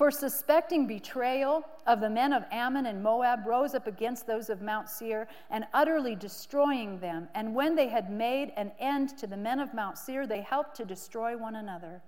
for suspecting betrayal of the men of Ammon and Moab, rose up against those of Mount Seir and utterly destroying them. And when they had made an end to the men of Mount Seir, they helped to destroy one another.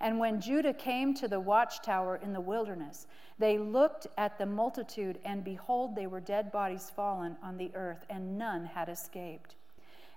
And when Judah came to the watchtower in the wilderness, they looked at the multitude, and behold, they were dead bodies fallen on the earth, and none had escaped.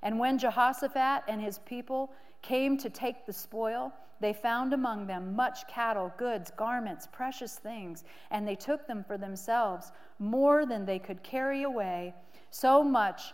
And when Jehoshaphat and his people came to take the spoil, they found among them much cattle, goods, garments, precious things, and they took them for themselves, more than they could carry away. So much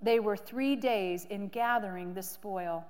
they were three days in gathering the spoil.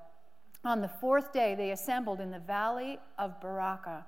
On the fourth day, they assembled in the valley of Berachah.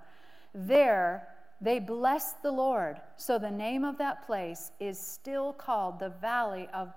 There they blessed the Lord. So the name of that place is still called the valley of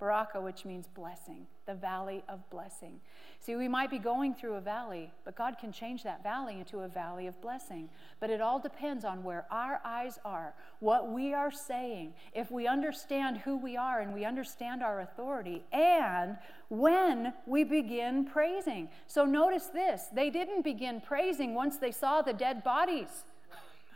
Berachah, which means blessing, the valley of blessing. See, we might be going through a valley, but God can change that valley into a valley of blessing. But it all depends on where our eyes are, what we are saying, if we understand who we are and we understand our authority, and when we begin praising. So notice this they didn't begin praising once they saw the dead bodies.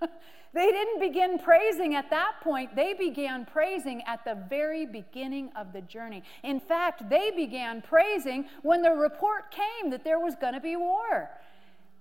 They didn't begin praising at that point. They began praising at the very beginning of the journey. In fact, they began praising when the report came that there was going to be war.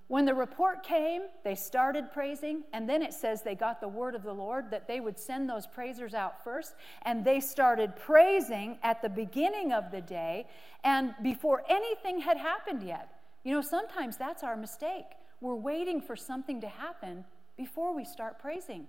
When the report came, they started praising, and then it says they got the word of the Lord that they would send those praisers out first, and they started praising at the beginning of the day and before anything had happened yet. You know, sometimes that's our mistake. We're waiting for something to happen before we start praising.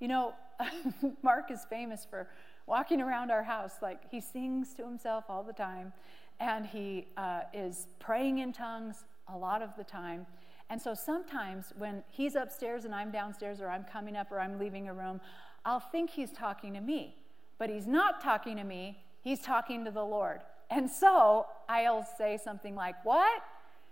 You know, Mark is famous for walking around our house like he sings to himself all the time and he uh, is praying in tongues a lot of the time. And so sometimes when he's upstairs and I'm downstairs or I'm coming up or I'm leaving a room, I'll think he's talking to me, but he's not talking to me, he's talking to the Lord. And so I'll say something like, What?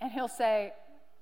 And he'll say,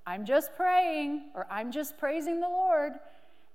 I'm just praying or I'm just praising the Lord.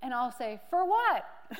And I'll say, For what?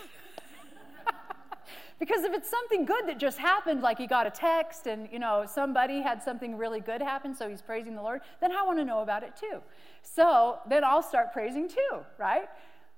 because if it's something good that just happened, like he got a text and, you know, somebody had something really good happen, so he's praising the Lord, then I want to know about it too. So then I'll start praising too, right?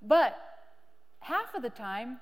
But half of the time,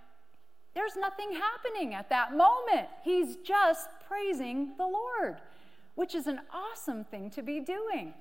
there's nothing happening at that moment. He's just praising the Lord, which is an awesome thing to be doing.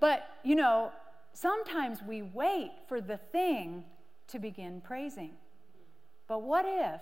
But, you know, sometimes we wait for the thing to begin praising. But what if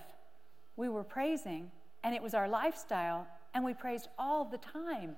we were praising and it was our lifestyle and we praised all the time?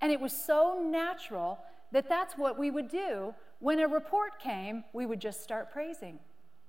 And it was so natural that that's what we would do. When a report came, we would just start praising.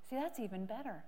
See, that's even better.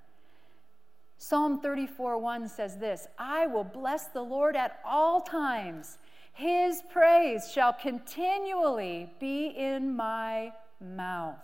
Psalm 34 1 says this I will bless the Lord at all times. His praise shall continually be in my mouth.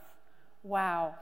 Wow.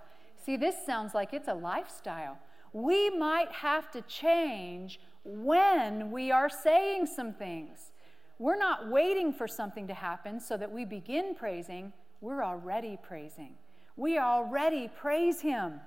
See, this sounds like it's a lifestyle. We might have to change when we are saying some things. We're not waiting for something to happen so that we begin praising. We're already praising. We already praise Him.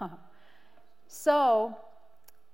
so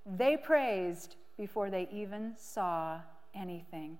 they praised before they even saw anything.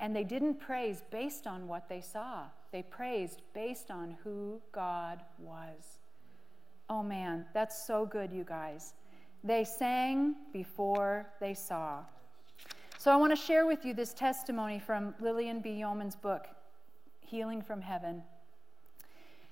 And they didn't praise based on what they saw, they praised based on who God was. Oh man, that's so good, you guys. They sang before they saw. So I want to share with you this testimony from Lillian B. Yeomans' book, Healing from Heaven.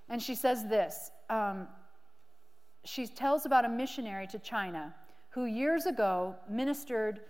And she says this um, she tells about a missionary to China who years ago ministered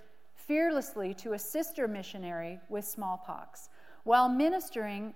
fearlessly to a sister missionary with smallpox. While ministering,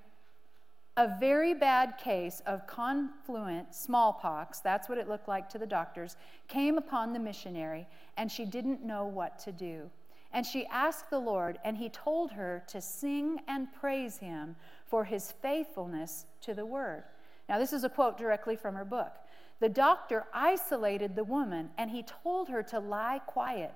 a very bad case of confluent smallpox, that's what it looked like to the doctors, came upon the missionary, and she didn't know what to do. And she asked the Lord, and He told her to sing and praise Him for His faithfulness to the Word. Now, this is a quote directly from her book. The doctor isolated the woman, and he told her to lie quiet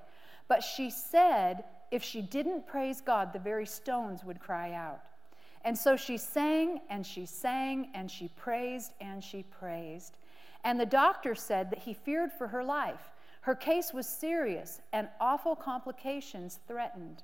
but she said if she didn't praise God, the very stones would cry out. And so she sang and she sang and she praised and she praised. And the doctor said that he feared for her life. Her case was serious and awful complications threatened.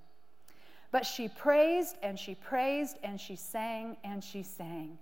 But she praised and she praised and she sang and she sang.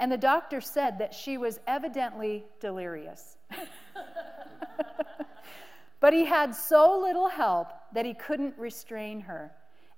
And the doctor said that she was evidently delirious. But he had so little help that he couldn't restrain her.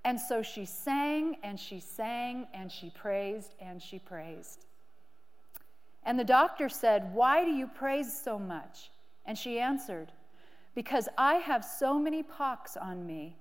And so she sang and she sang and she praised and she praised. And the doctor said, Why do you praise so much? And she answered, Because I have so many pox on me,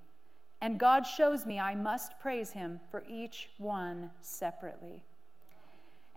and God shows me I must praise him for each one separately.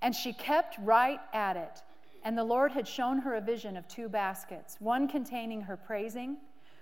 And she kept right at it. And the Lord had shown her a vision of two baskets, one containing her praising,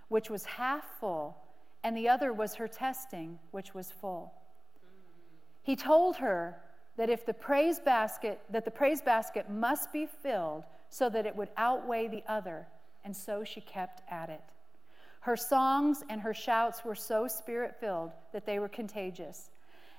which was half full, and the other was her testing, which was full. He told her that if the praise basket that the praise basket must be filled so that it would outweigh the other, and so she kept at it. Her songs and her shouts were so spirit filled that they were contagious,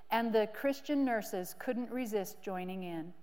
and the Christian nurses couldn't resist joining in.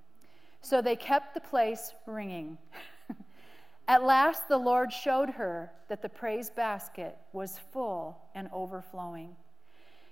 So they kept the place ringing. At last, the Lord showed her that the praise basket was full and overflowing.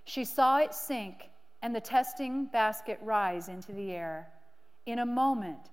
She saw it sink and the testing basket rise into the air. In a moment,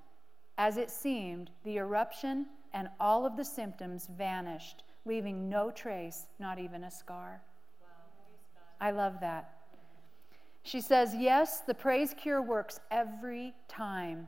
as it seemed, the eruption and all of the symptoms vanished, leaving no trace, not even a scar. I love that. She says, Yes, the praise cure works every time.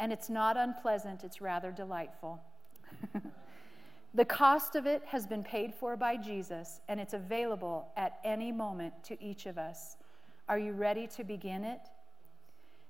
And it's not unpleasant, it's rather delightful. the cost of it has been paid for by Jesus, and it's available at any moment to each of us. Are you ready to begin it?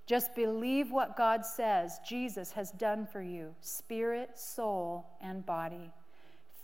Just believe what God says Jesus has done for you spirit, soul, and body.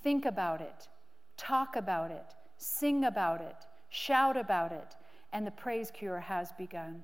Think about it, talk about it, sing about it, shout about it, and the praise cure has begun.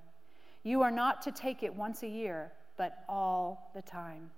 You are not to take it once a year, but all the time.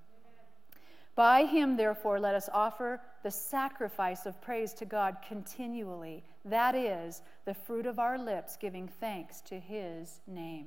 By him, therefore, let us offer the sacrifice of praise to God continually. That is, the fruit of our lips giving thanks to his name.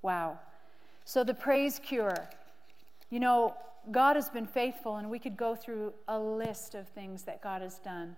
Wow. So, the praise cure. You know, God has been faithful, and we could go through a list of things that God has done.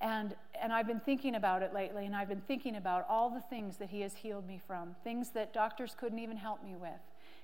And, and I've been thinking about it lately, and I've been thinking about all the things that He has healed me from, things that doctors couldn't even help me with.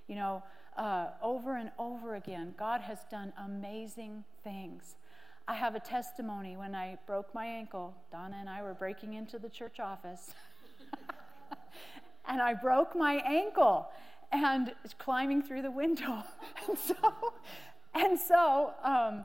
You know, uh, over and over again, God has done amazing things. I have a testimony when I broke my ankle. Donna and I were breaking into the church office. and I broke my ankle and climbing through the window. and so, and so um,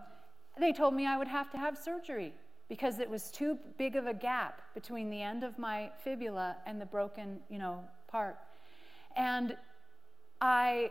they told me I would have to have surgery because it was too big of a gap between the end of my fibula and the broken, you know, part. And I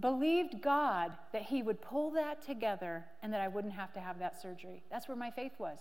believed God that He would pull that together and that I wouldn't have to have that surgery. That's where my faith was.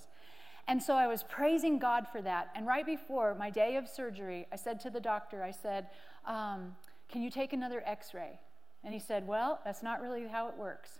And so I was praising God for that. And right before my day of surgery, I said to the doctor, I said, um, Can you take another x ray? And he said, Well, that's not really how it works.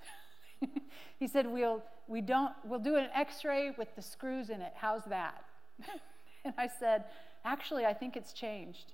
he said, We'll, we don't, we'll do an x ray with the screws in it. How's that? and I said, Actually, I think it's changed.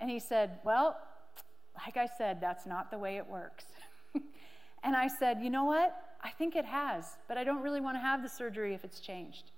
And he said, Well, like I said, that's not the way it works. and I said, You know what? I think it has, but I don't really want to have the surgery if it's changed.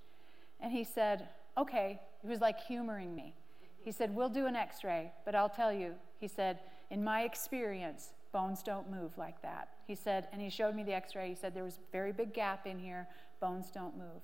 And he said, Okay. He was like humoring me. He said, We'll do an x ray, but I'll tell you, he said, in my experience, bones don't move like that. He said, and he showed me the x ray. He said, There was a very big gap in here, bones don't move.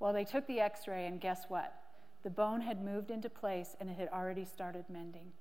Well, they took the x ray, and guess what? The bone had moved into place and it had already started mending.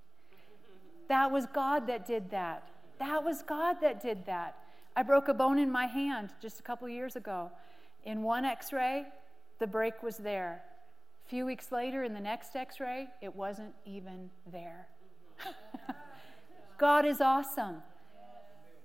That was God that did that. That was God that did that. I broke a bone in my hand just a couple years ago. In one x ray, the break was there. A few weeks later, in the next x ray, it wasn't even there. God is awesome.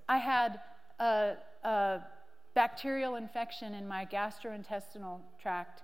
I had a, a, bacterial infection in my gastrointestinal tract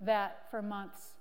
that for months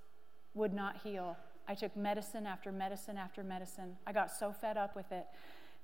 would not heal. I took medicine after medicine after medicine. I got so fed up with it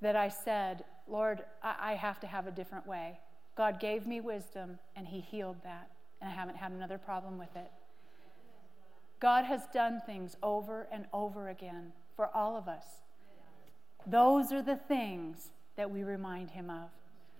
that I said, Lord, I, I have to have a different way. God gave me wisdom, and He healed that, and I haven't had another problem with it. God has done things over and over again for all of us. Those are the things that we remind Him of.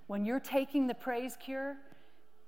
When you're taking the praise cure,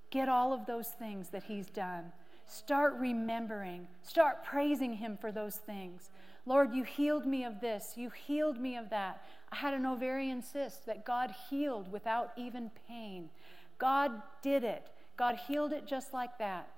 get all of those things that He's done Start remembering. Start praising Him for those things. Lord, you healed me of this. You healed me of that. I had an ovarian cyst that God healed without even pain. God did it. God healed it just like that.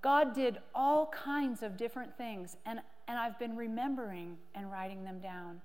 God did all kinds of different things, and, and I've been remembering and writing them down.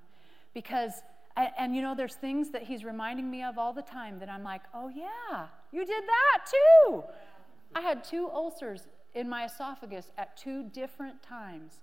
Because, and you know, there's things that He's reminding me of all the time that I'm like, oh, yeah, you did that too. I had two ulcers in my esophagus at two different times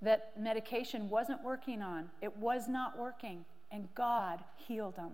that medication wasn't working on. It was not working, and God healed them.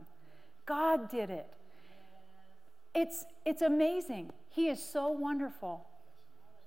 God did it. It's, it's amazing. He is so wonderful,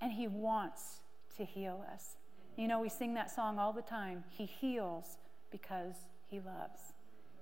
and He wants to heal us. You know, we sing that song all the time. He heals because He loves.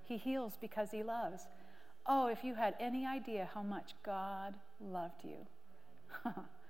He heals because He loves. Oh, if you had any idea how much God loved you.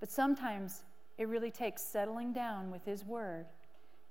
But sometimes it really takes settling down with His Word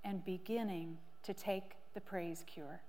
and beginning to take the praise cure.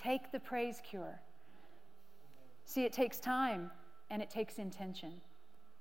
Take the praise cure. See, it takes time and it takes intention.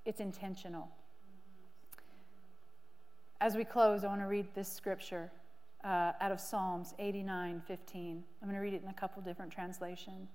It's intentional. As we close, I want to read this scripture uh, out of Psalms 89 15. I'm going to read it in a couple different translations.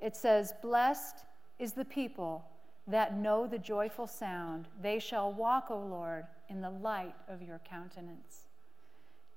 It says, Blessed is the people that know the joyful sound. They shall walk, O Lord, in the light of your countenance.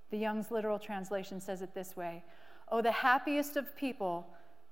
The Young's literal translation says it this way Oh, the happiest of people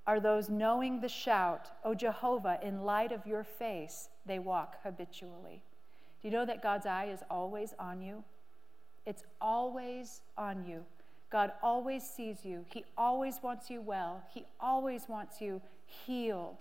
are those knowing the shout, O Jehovah, in light of your face, they walk habitually. Do you know that God's eye is always on you? It's always on you. God always sees you. He always wants you well. He always wants you healed.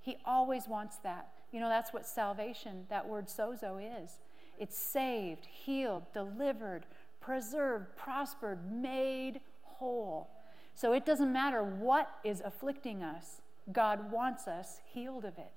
He always wants that. You know, that's what salvation, that word sozo, is it's saved, healed, delivered, preserved, prospered, made whole. So it doesn't matter what is afflicting us, God wants us healed of it.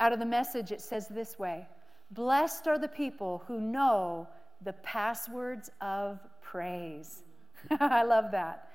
Out of the message, it says this way Blessed are the people who know the passwords of praise. I love that.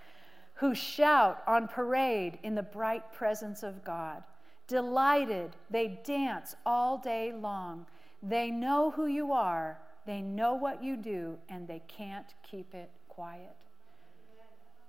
who shout on parade in the bright presence of God. Delighted, they dance all day long. They know who you are, they know what you do, and they can't keep it quiet.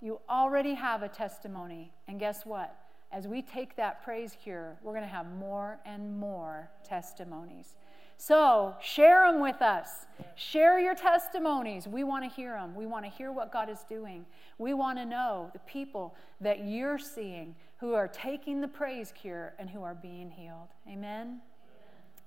You already have a testimony, and guess what? As we take that praise cure, we're going to have more and more testimonies. So share them with us. Share your testimonies. We want to hear them. We want to hear what God is doing. We want to know the people that you're seeing who are taking the praise cure and who are being healed. Amen.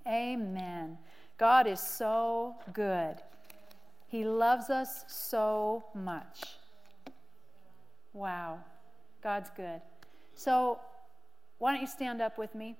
Amen. Amen. God is so good. He loves us so much. Wow. God's good. So, why don't you stand up with me?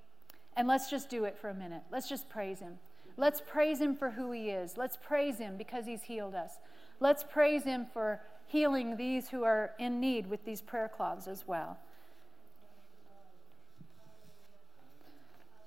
And let's just do it for a minute. Let's just praise Him. Let's praise him for who he is. Let's praise him because he's healed us. Let's praise him for healing these who are in need with these prayer cloths as well.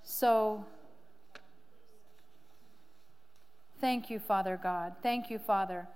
So, thank you, Father God. Thank you, Father.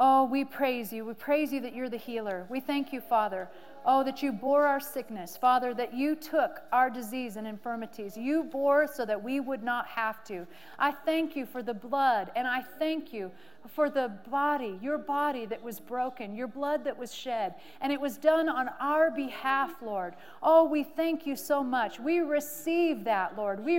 Oh, we praise you. We praise you that you're the healer. We thank you, Father. Oh, that you bore our sickness. Father, that you took our disease and infirmities. You bore so that we would not have to. I thank you for the blood, and I thank you for the body, your body that was broken, your blood that was shed, and it was done on our behalf, Lord. Oh, we thank you so much. We receive that, Lord. We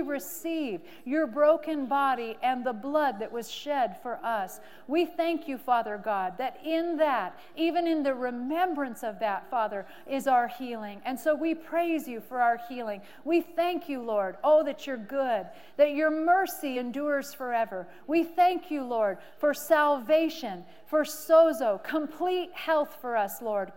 receive your broken body and the blood that was shed for us. We thank you, Father God, that in that, even in the remembrance of that, Father, is our healing. And so we praise you for our healing. We thank you, Lord. Oh, that you're good, that your mercy endures forever. We thank you, Lord, for salvation salvation, for sozo, complete health for us, Lord,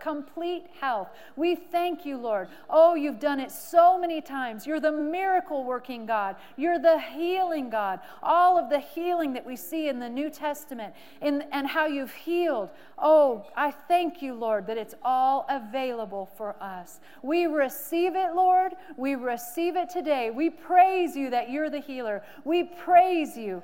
complete health. We thank you, Lord. Oh, you've done it so many times. You're the miracle working God, you're the healing God. All of the healing that we see in the New Testament in, and how you've healed. Oh, I thank you, Lord, that it's all available for us. We receive it, Lord. We receive it today. We praise you that you're the healer. We praise you.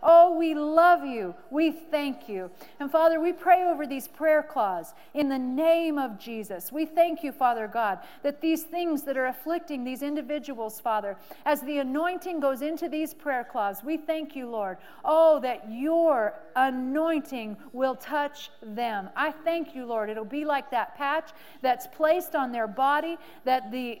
Oh, we love you. We thank you. And Father, we pray over these prayer cloths in the name of Jesus. We thank you, Father God, that these things that are afflicting these individuals, Father, as the anointing goes into these prayer cloths, we thank you, Lord. Oh, that your anointing will touch them. I thank you, Lord. It'll be like that patch that's placed on their body, that the,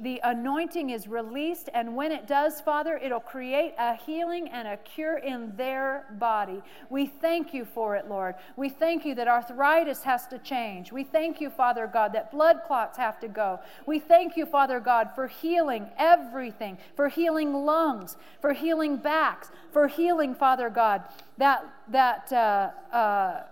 the anointing is released, and when it does, Father, it'll create a healing and a cure in their body. We thank you for it, Lord. We thank you that arthritis has to change. We thank you, Father God, that blood clots have to go. We thank you, Father God, for healing everything, for healing lungs, for healing backs, for healing, Father God, that, that, uh, uh,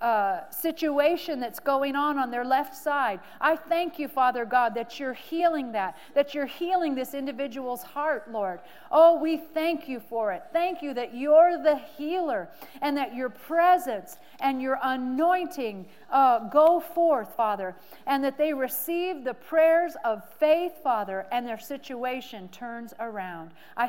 uh, situation that's going on on their left side. I thank you, Father God, that you're healing that, that you're healing this individual's heart, Lord. Oh, we thank you for it. Thank you that you're the healer and that your presence and your anointing uh, go forth, Father, and that they receive the prayers of faith, Father, and their situation turns around. I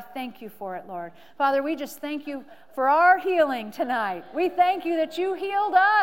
thank you for it, Lord. Father, we just thank you for our healing tonight. We thank you that you healed us.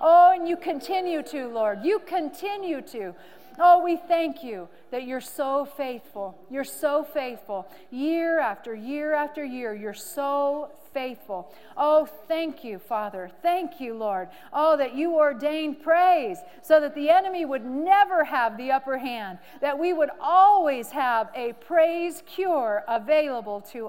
Oh, and you continue to, Lord. You continue to. Oh, we thank you that you're so faithful. You're so faithful. Year after year after year, you're so faithful. Oh, thank you, Father. Thank you, Lord. Oh, that you ordained praise so that the enemy would never have the upper hand, that we would always have a praise cure available to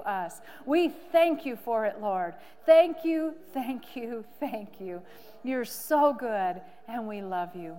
us. We thank you for it, Lord. Thank you, thank you, thank you. You're so good, and we love you.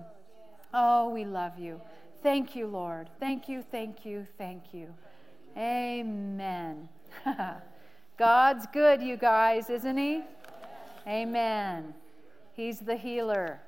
Oh, we love you. Thank you, Lord. Thank you, thank you, thank you. Amen. God's good, you guys, isn't He? Amen. He's the healer.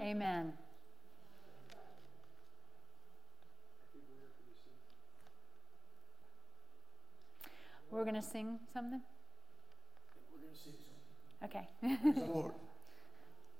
Amen. We're going to sing something? We're going to sing something. Okay. Lord.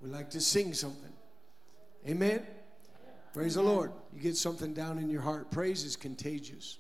We like to sing something. Amen. Praise the Lord. You get something down in your heart. Praise is contagious.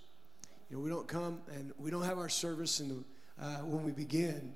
You know, we don't come and we don't have our service in the, uh, when we begin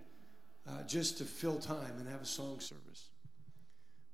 uh, just to fill time and have a song service.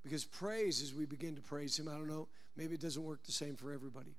Because praise, as we begin to praise Him, I don't know, maybe it doesn't work the same for everybody.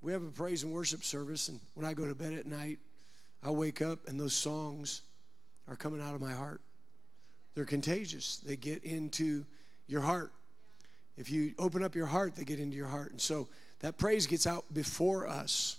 We have a praise and worship service, and when I go to bed at night, I wake up and those songs are coming out of my heart. They're contagious, they get into your heart. If you open up your heart, they get into your heart. And so that praise gets out before us.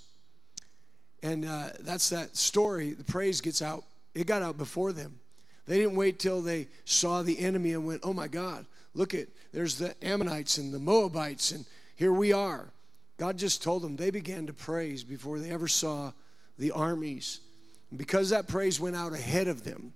And uh, that's that story. The praise gets out, it got out before them. They didn't wait till they saw the enemy and went, oh my God, look at, there's the Ammonites and the Moabites, and here we are. God just told them they began to praise before they ever saw the armies. And because that praise went out ahead of them,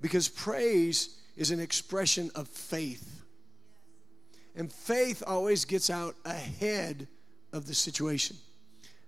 because praise is an expression of faith. And faith always gets out ahead of the situation.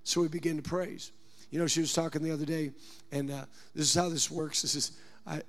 So we begin to praise. You know, she was talking the other day, and uh, this is how this works. This is, I,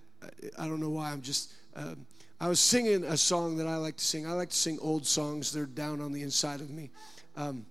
I don't know why. I'm just. Um, I was singing a song that I like to sing. I like to sing old songs. They're down on the inside of me. Um,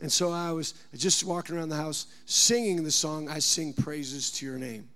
and so I was just walking around the house singing the song, I Sing Praises to Your Name.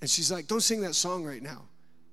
And she's like, Don't sing that song right now.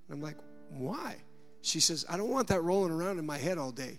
And I'm like, Why? She says, I don't want that rolling around in my head all day.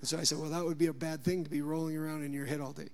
And so I said, Well, that would be a bad thing to be rolling around in your head all day.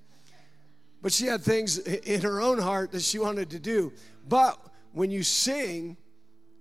But she had things in her own heart that she wanted to do. But when you sing,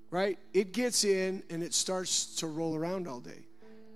right, it gets in and it starts to roll around all day.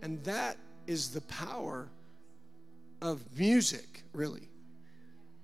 And that is the power of music, really.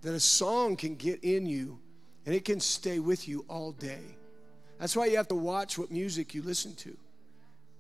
That a song can get in you and it can stay with you all day. That's why you have to watch what music you listen to.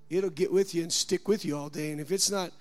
It'll get with you and stick with you all day. And if it's not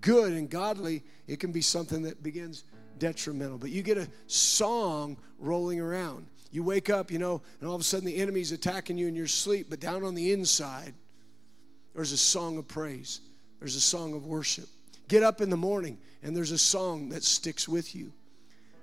good and godly, it can be something that begins detrimental. But you get a song rolling around. You wake up, you know, and all of a sudden the enemy's attacking you in your sleep, but down on the inside, there's a song of praise, there's a song of worship. Get up in the morning, and there's a song that sticks with you.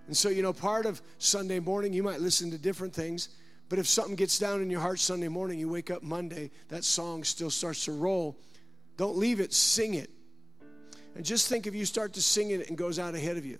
And so, you know, part of Sunday morning, you might listen to different things, but if something gets down in your heart Sunday morning, you wake up Monday, that song still starts to roll. Don't leave it, sing it. And just think if you start to sing it and goes out ahead of you.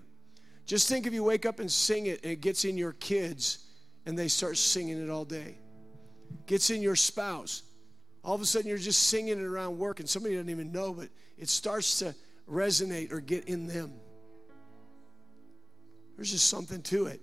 Just think if you wake up and sing it and it gets in your kids and they start singing it all day. Gets in your spouse. All of a sudden you're just singing it around work and somebody doesn't even know, but it starts to resonate or get in them. There's just something to it.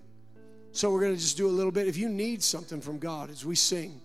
So we're going to just do a little bit. If you need something from God as we sing,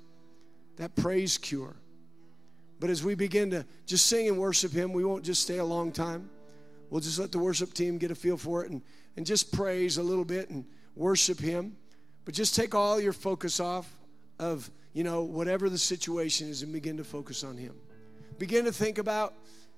that praise cure. But as we begin to just sing and worship Him, we won't just stay a long time. We'll just let the worship team get a feel for it and, and just praise a little bit and worship Him. But just take all your focus off of, you know, whatever the situation is and begin to focus on Him. Begin to think about,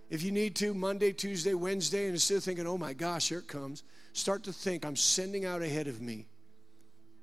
if you need to, Monday, Tuesday, Wednesday, and instead of thinking, oh my gosh, here it comes, start to think, I'm sending out ahead of me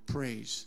praise.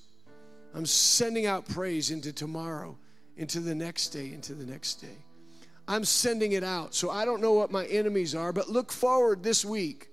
I'm sending out praise into tomorrow, into the next day, into the next day. I'm sending it out. So I don't know what my enemies are, but look forward this week.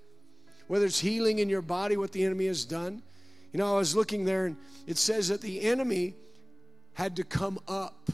Whether it's healing in your body, what the enemy has done. You know, I was looking there and it says that the enemy had to come up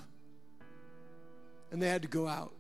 and they had to go out.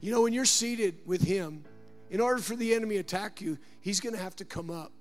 You know, when you're seated with him, in order for the enemy to attack you, he's going to have to come up.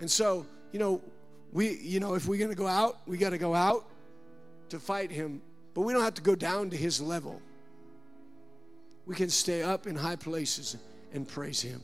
And so, you know, we, you know, if we're going to go out, we got to go out to fight him, but we don't have to go down to his level. We can stay up in high places and praise him.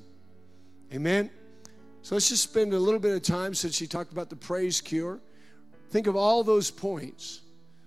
Amen. So let's just spend a little bit of time since she talked about the praise cure. Think of all those points.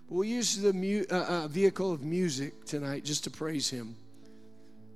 We'll use the mu- uh, uh, vehicle of music tonight just to praise him.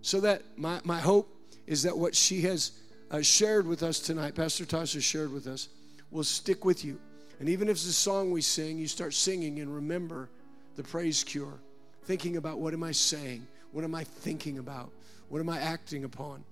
So that my, my hope is that what she has uh, shared with us tonight, Pastor Tasha shared with us, will stick with you. And even if it's a song we sing, you start singing and remember the praise cure. Thinking about what am I saying? What am I thinking about? What am I acting upon?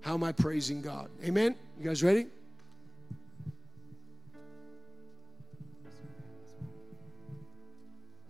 How am I praising God? Amen? You guys ready?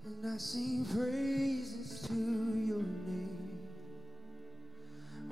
And I sing praises to your name.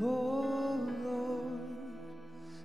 Oh Lord,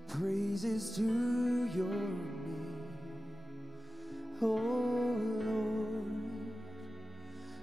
praises to your name. Oh Lord,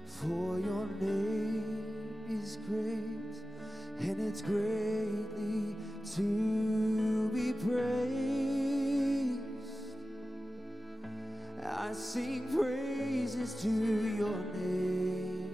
for your name is great it's greatly to be praised. I sing praises to your name.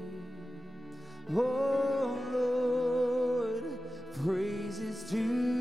Oh Lord, praises to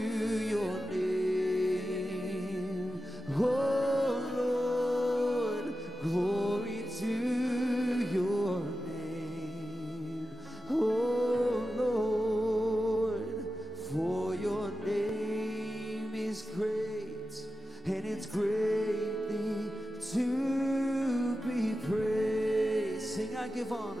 and I give honor.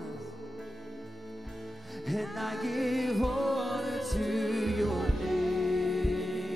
And I give honor to your name.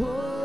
Oh.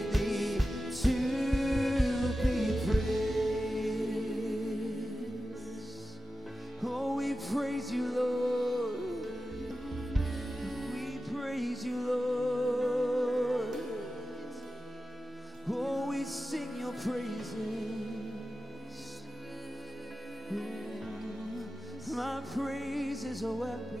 a weapon.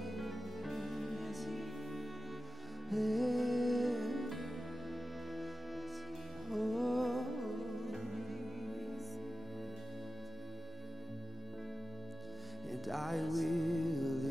And I will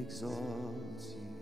exalt you,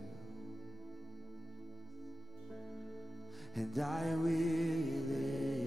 and I will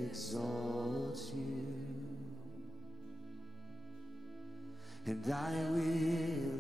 exalt you, and I will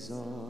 exalt.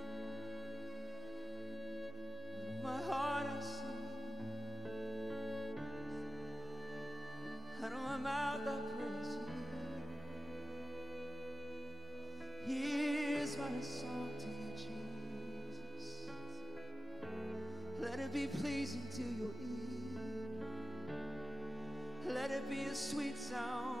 be a sweet sound,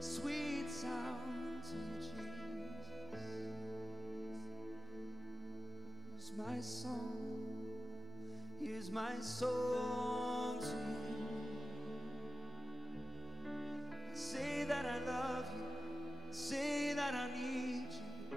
sweet sound to you, Jesus. Here's my song, here's my song to you. Say that I love you, say that I need you.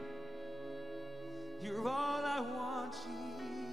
You're all I want, Jesus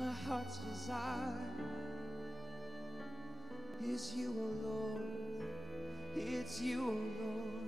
my heart's desire. It's you, O oh Lord. It's you, O oh Lord.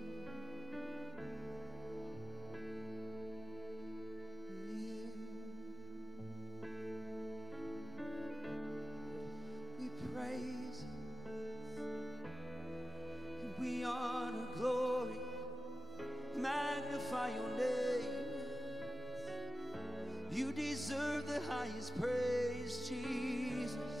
You deserve the highest praise, Jesus.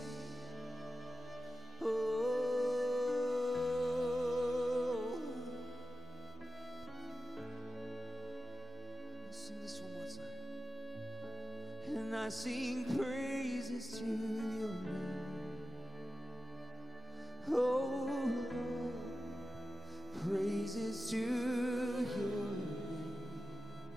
sing praises to you.